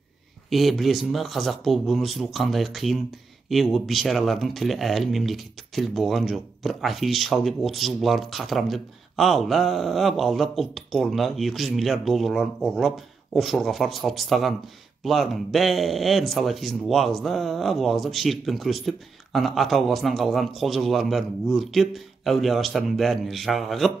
Е білесің ба қазақ болып өмір сүру қандай қиын? Е ол бейшаралардың тілі әлі мемлекеттік тіл болған жоқ. Бір аферист шал келіп отыз жыл бұларды қатырам деп алдап алдап ұлттық қорына 200 миллиард долларларын ұрлап офшорға апарып салып тастаған бұлардың бәрін салафизмді уағыздап уағыздап ширкпен күрестеп ана ата бабасынан қалған қолжазбалардың бәрін өртеп әулие ағаштардың бәрін жағып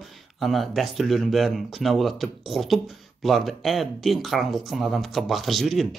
ана дәстүрлердің бәрін күнә болады деп құртып бұларды әбден қараңғылыққа надандыққа батырып жіберген.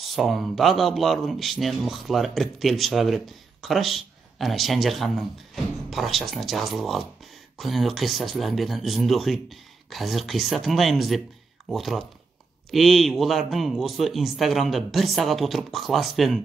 Сонда да бұлардың ішінен мықтылары іріктеліп шыға береді. Қарашы ана шәнжарханның парақшасына жазылып алып күніге әнбиядан үзінді оқиды қазір қисса тыңдаймыз деп отырады. Ей олардың осы инстаграмда бір сағат отырып ықыласпен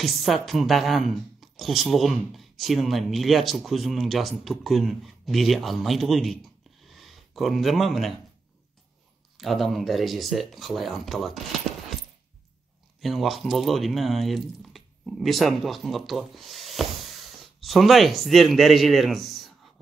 қисса тыңдаған құлшылығын сенің мына миллиард жыл көзіңнің жасын төккенін бере алмайды ғой дейді. Көрдіңдер ма міне? Адамның дәрежесі қалай анықталады? Менің уақытым болды ау деймін бес ақ минут уақытым қалыпты ғой. Сондай сіздердің дәрежелеріңіз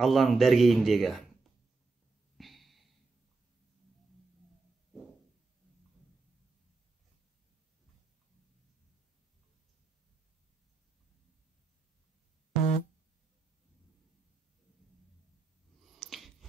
алланың дәргейіндегі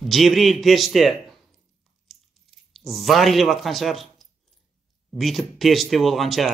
жебірейіл періште зар илеп жатқан шығар бүйтіп періште болғанша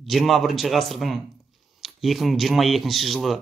21 ғасырдың 2022 жылы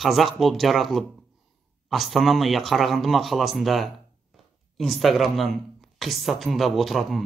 қазақ болып жаратылып астана ма я қарағанды ма қаласында инстаграмнан қисса тыңдап отыратын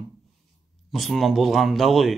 мұсылман болғанында ғой.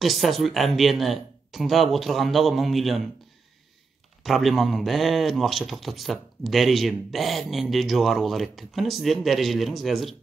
Қиссасул әмбияны тыңдап отырғанда ғой мың миллион. Проблемамның бәрін уақытша тоқтатып тастап дәрежем бәрінен де жоғары болар еді деп. Міне сіздердің дәрежелеріңіз қазір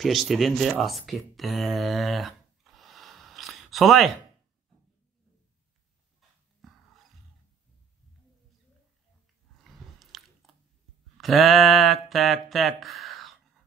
періштеден де асып кетті. Солай. Так так так.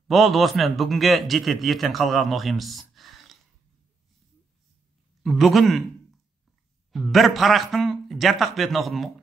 Болды осымен бүгінге жетеді. Ертең қалғанын оқимыз. Бүгін бір парақтың жартақ бетін оқыдым. ғой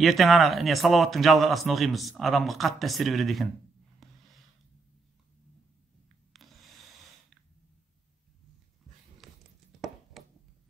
ертең ана не салауаттың жалғасын оқимыз. Адамға қатты әсер береді екен.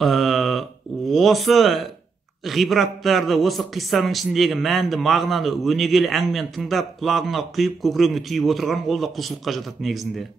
Осы ғибраттарды осы қиссаның ішіндегі мәнді мағынаны өнегелі әңгімені тыңдап құлағыңа құйып көкірегіңе түйіп отырған ол да құлшылыққа жатады негізінде.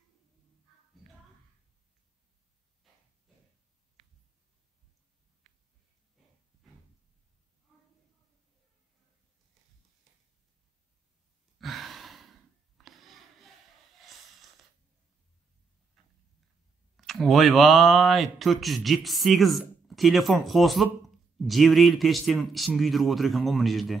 Ойбай төрт жүз жетпіс сегіз телефон қосылып жебірейіл періштенің ішін күйдіріп отыр екен ғой мына жерде.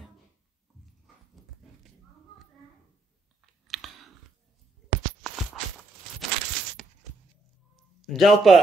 Жалпы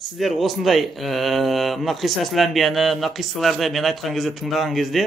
сіздер осындай ә, мына қиссасыл әмбияны мына қиссаларды мен айтқан кезде тыңдаған кезде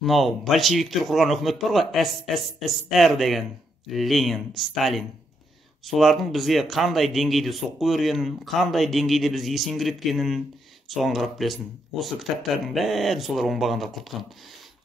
мынау большевиктер құрған үкімет бар ғой ссср деген ленин сталин. Солардың бізге қандай деңгейде соққы бергенін қандай деңгейде біз есеңгіреткенін соған қарап білесің. Осы кітаптардың бәрін солар оңбағандар құртқан.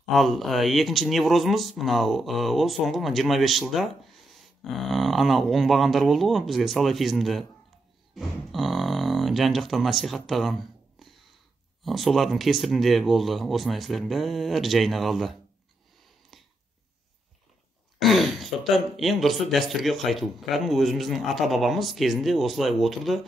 Ал ә, екінші неврозымыз мынау ол соңғы мына жиырма бес жылда ә, ана оңбағандар болды ғой бізге салафизмді ә, жан жақтан насихаттаған. Солардың кесірінде болды осы нәрселердің бәрі жайына қалды. Сондықтан ең дұрысы дәстүрге қайту. Кәдімгі өзіміздің ата бабамыз кезінде осылай отырды.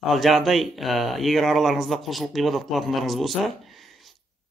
Ал жаңағыдай ә, егер араларыңызда құлшылық ғибадат қылатындарыңыз болса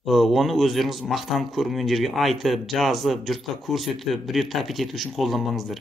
оны өздеріңіз мақтанып көрінген жерге айтып жазып жұртқа көрсетіп біреу тәпит ету үшін қолданбаңыздар.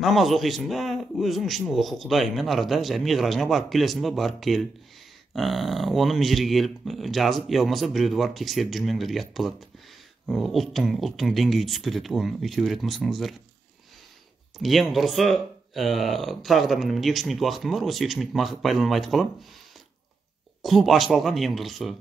Намаз оқисың ба өзің үшін оқы құдайыңмен арада жаңағы миғражыңа барып келесің ба? Барып кел. Ә, оны мына жерге келіп жазып я болмаса біреуді барып тексеріп жүрмеңдер ұят болады. Ұлттың ұлттың деңгейі түсіп кетеді оны өйте беретін болсаңыздар ең дұрысы ә, тағы да міне екі үш минут уақытым бар осы екі үш минут пайдаланып айтып қаламын клуб ашып алған ең дұрысы.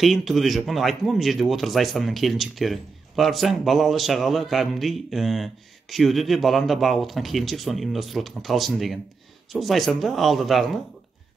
Қиын түгі де жоқ. Міне айттым ғой мына жерде отыр зайсанның келіншектері. Барсаң балалы шағалы кәдімгідей ә, күйеуді де баланы да бағып отқан келіншек соны ұйымдастырып отқан талшын деген. Сол зайсанда алдыдағыны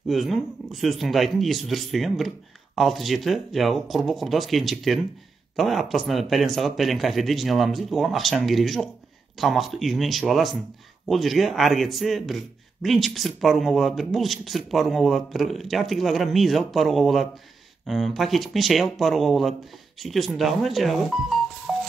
өзінің сөз тыңдайтын есі дұрыс деген бір алты жеті жаңағы құрбы құрдас келіншектерін давай аптасына пәлен сағат пәлен кафеде жиналамыз дейді. Оған ақшаның керегі жоқ. Тамақты үйіңнен ішіп аласың. Ол жерге ары кетсе бір блинчик пісіріп баруыңа болады бір булочка пісіріп баруыңа болады бір жарты килограмм мейіз алып баруға болады ә, пакетикпен шай алып баруға болады. Сөйтесің дағыны жаңағы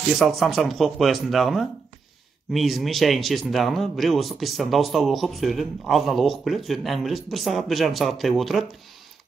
бес алты самсаңды қойып қоясың дағыны мейізің мен шайыңды ішесің дағыны біреу осы қиссаны дауыстап оқып сол жерден алдын ала оқып келеді сол жерден әңгімелесіп бір сағат бір жарым сағаттай отырады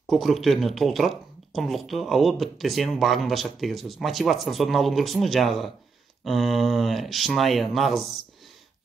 көкіректеріне толтырады құндылықты ол бітті сенің бағыңды ашады деген сөз. Мотивацияны содан алуың керексің ғой жаңағы ә, шынайы нағыз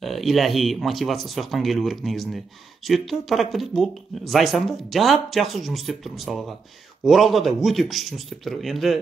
ә, иләһи мотивация сол жақтан келу керек негізінде. Сөйтті тарап кетеді болды. Зайсанда жап жақсы жұмыс істеп тұр мысалға. Оралда да өте күшті жұмыс істеп тұр. Енді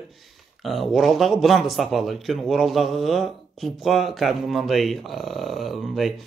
ә, оралдағы бұдан да сапалы. Өйткені оралдағыға клубқа кәдімгі мынандай мынандай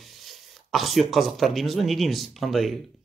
ақсүйек қазақтар дейміз ба не дейміз? Мынандай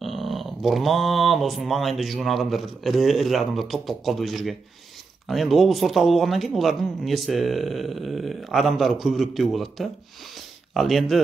ыыы бұрыннан осының маңайында жүрген адамдар ірі ірі адамдар топталып қалды ол жерге. Ал енді облыс орталығы болғаннан кейін олардың несі адамдары көбірек деуге болады да. Ал енді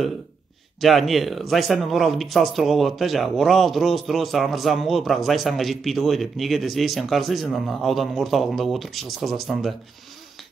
жаңағы не зайсан мен оралды бүйтіп салыстыруға болады да жаңағы орал дұрыс дұрыс саған ырзамын ғой бірақ зайсанға жетпейді ғой деп. Неге десе ей сен қарсы сен ана ауданның орталығында отырып шығыс қазақстанда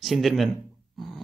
сендермен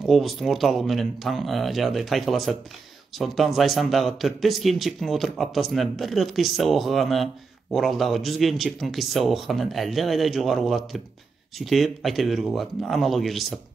облыстың орталығыменен таң жаңағыдай тайталасады. Сондықтан зайсандағы төрт бес келіншектің отырып аптасына бір рет қисса оқығаны оралдағы жүз келіншектің қисса оқығанынан әлдеқайда жоғары болады деп сөйтіп айта беруге болады аналогия жасап.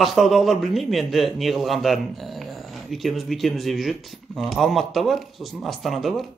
Ақтаудағылар білмеймін енді не қылғандарын үйтеміз бүйтеміз деп жүреді. Алматыда бар сосын астанада бар.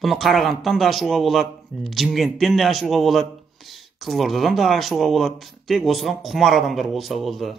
Бұны қарағандыдан да ашуға болады жимкенттен де ашуға болады қызылордадан да ашуға болады. Тек осыған құмар адамдар болса болды.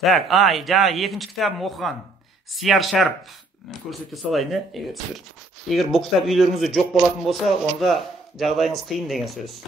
Так а жаңағы екінші кітабым оқыған сияр шәріп. Мен көрсете салайын иә егер сіздер егер бұл кітап үйлеріңізде жоқ болатын болса онда жағдайыңыз қиын деген сөз.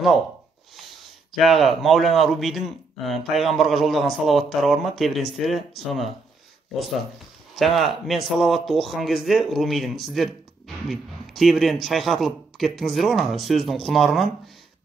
Мынау жаңағы мауляна рубидің ә, пайғамбарға жолдаған салауаттары бар ма тебіреністері? Соны осыдан. Жаңа мен салауатты оқыған кезде румидің сіздер тебіреніп шайқатылып кеттіңіздер ғой ана сөздің құнарынан.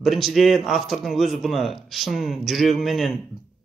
Біріншіден автордың өзі бұны шын жүрегіменен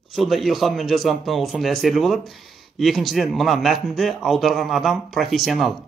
сондай илхаммен жазғандықтан ол сондай әсерлі болады. Екіншіден мына мәтінді аударған адам профессионал.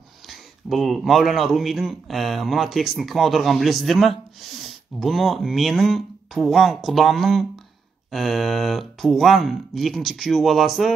Бұл маулана румидің ә, мына текстін кім аударған білесіздер ма бұны менің туған құдамның ә, туған екінші күйеу баласы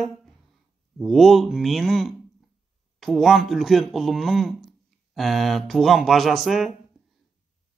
ол менің туған үлкен ұлымның ә, туған бажасы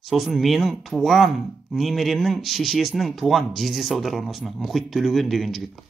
сосын менің туған немеремнің шешесінің туған жездесі аударған осыны мұхит төлеген деген жігіт.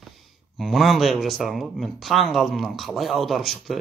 Мынандай қылып жасаған ғой. Мен таң қалдым мынаны қалай аударып шықты?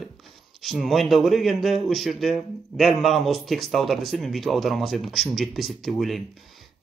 Шын мойындау керек енді осы жерде. Дәл маған осы текстті аудар десе мен бүйтіп аудара алмас едім. Күшім жетпес еді деп ойлаймын.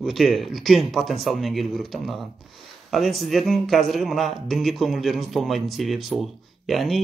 Өте үлкен потенциалмен келу керек та мынаған. Ал енді сіздердің қазіргі мына дінге көңілдеріңіз толмайтын себебі сол. Яғни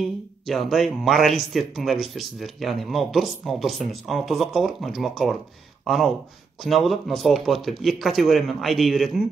жаңағыдай моралистерді тыңдап жүрсіздер сіздер. Яғни мынау дұрыс мынау дұрыс емес. Анау тозаққа барды мынау жұмаққа барды анау күнә болады мынау сауап болады деп екі категориямен айдай беретін.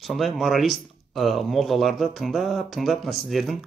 Сондай моралист ә, молдаларды тыңдап тыңдап мына сіздердің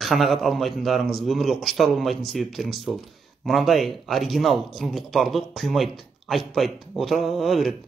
қанағат алмайтындарыңыз өмірге құштар болмайтын себептеріңіз сол. Мынандай оригинал құндылықтарды құймайды айтпайды отыра береді.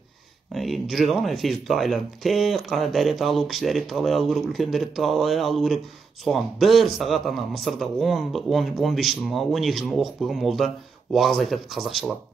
Жүреді ғой фейсбукта айланып. Тек қана дәрет алу кіші дәретті қалай алу керек үлкен дәретті қалай алу керек. Соған бір сағат ана мысырда он он бес жыл ма он екі жыл ма оқып келген молда уағыз айтады қазақшалап.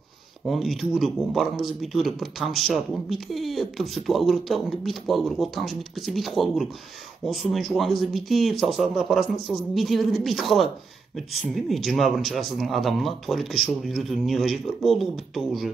Оны үйту керек оны барған кезде бүйту керек бір тамшы шығады оны бүйтіп тұрып сүртіп алу керек та оны бүйтіп қалу керек ол тамшы бүйтіп кетсе бүйтіп қалу керек оны сумен жуған кезде бүйтіп саусағыңды апарасың да сосын бүйте бергенде бүйтіп қалады мен түсінбеймін мен жиырма бірінші ғасырдың адамына туалетке шығуды үйретудің не қажеті бар болды ғой бітті уже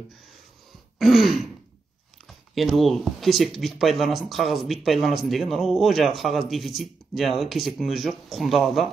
енді ол кесекті бүйтіп пайдаланасың қағазды бүйтіп пайдаланасың деген о жаңағы қағаз дефицит жаңағы кесектің өзі жоқ құм далада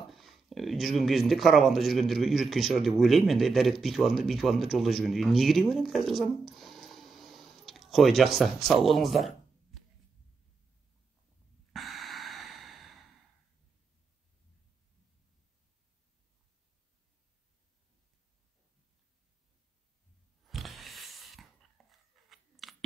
жүрген кезінде караванда жүргендерге үйреткен шығар деп ойлаймын енді дәрет бүйтіп алдым да бүйтіп алдым да жолда жүргенде не керек бар енді қазіргі заман? Қой жақсы. Сау болыңыздар.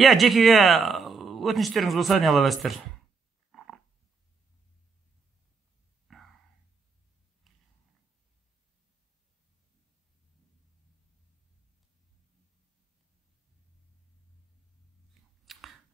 Иә жекеге өтініштеріңіз болса не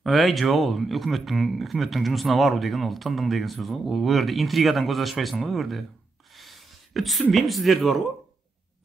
ей жоқ үкіметтің үкіметтің жұмысына бару деген ол тындың деген сөз ғой. Ол жерде интригадан көз ашпайсың ғой ол жерде. Түсінбеймін сіздерді бар ғой.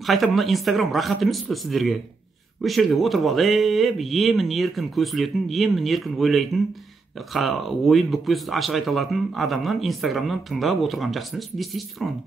Қайта мына инстаграм рахат емес па сіздерге? Осы жерде отырып алып емін еркін көсілетін емін еркін ойлайтын ойын бүкпесіз ашық айта алатын адамнан инстаграмнан тыңдап отырған жақсы емес не істейсіздер оны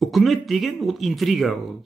үкімет деген ол интрига ол.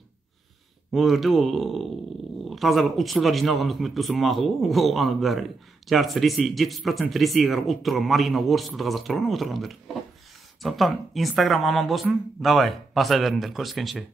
Ол жерде ол таза бір ұлтшылдар жиналған үкімет болса мақұл ол ана бәрі. Жартысы ресей жетпіс процент ресейге қарап ұлт тұрған маргинал орыс тілді қазақтар ғой отырғандар. Сондықтан инстаграм аман болсын. Давай баса беріңдер көріскенше.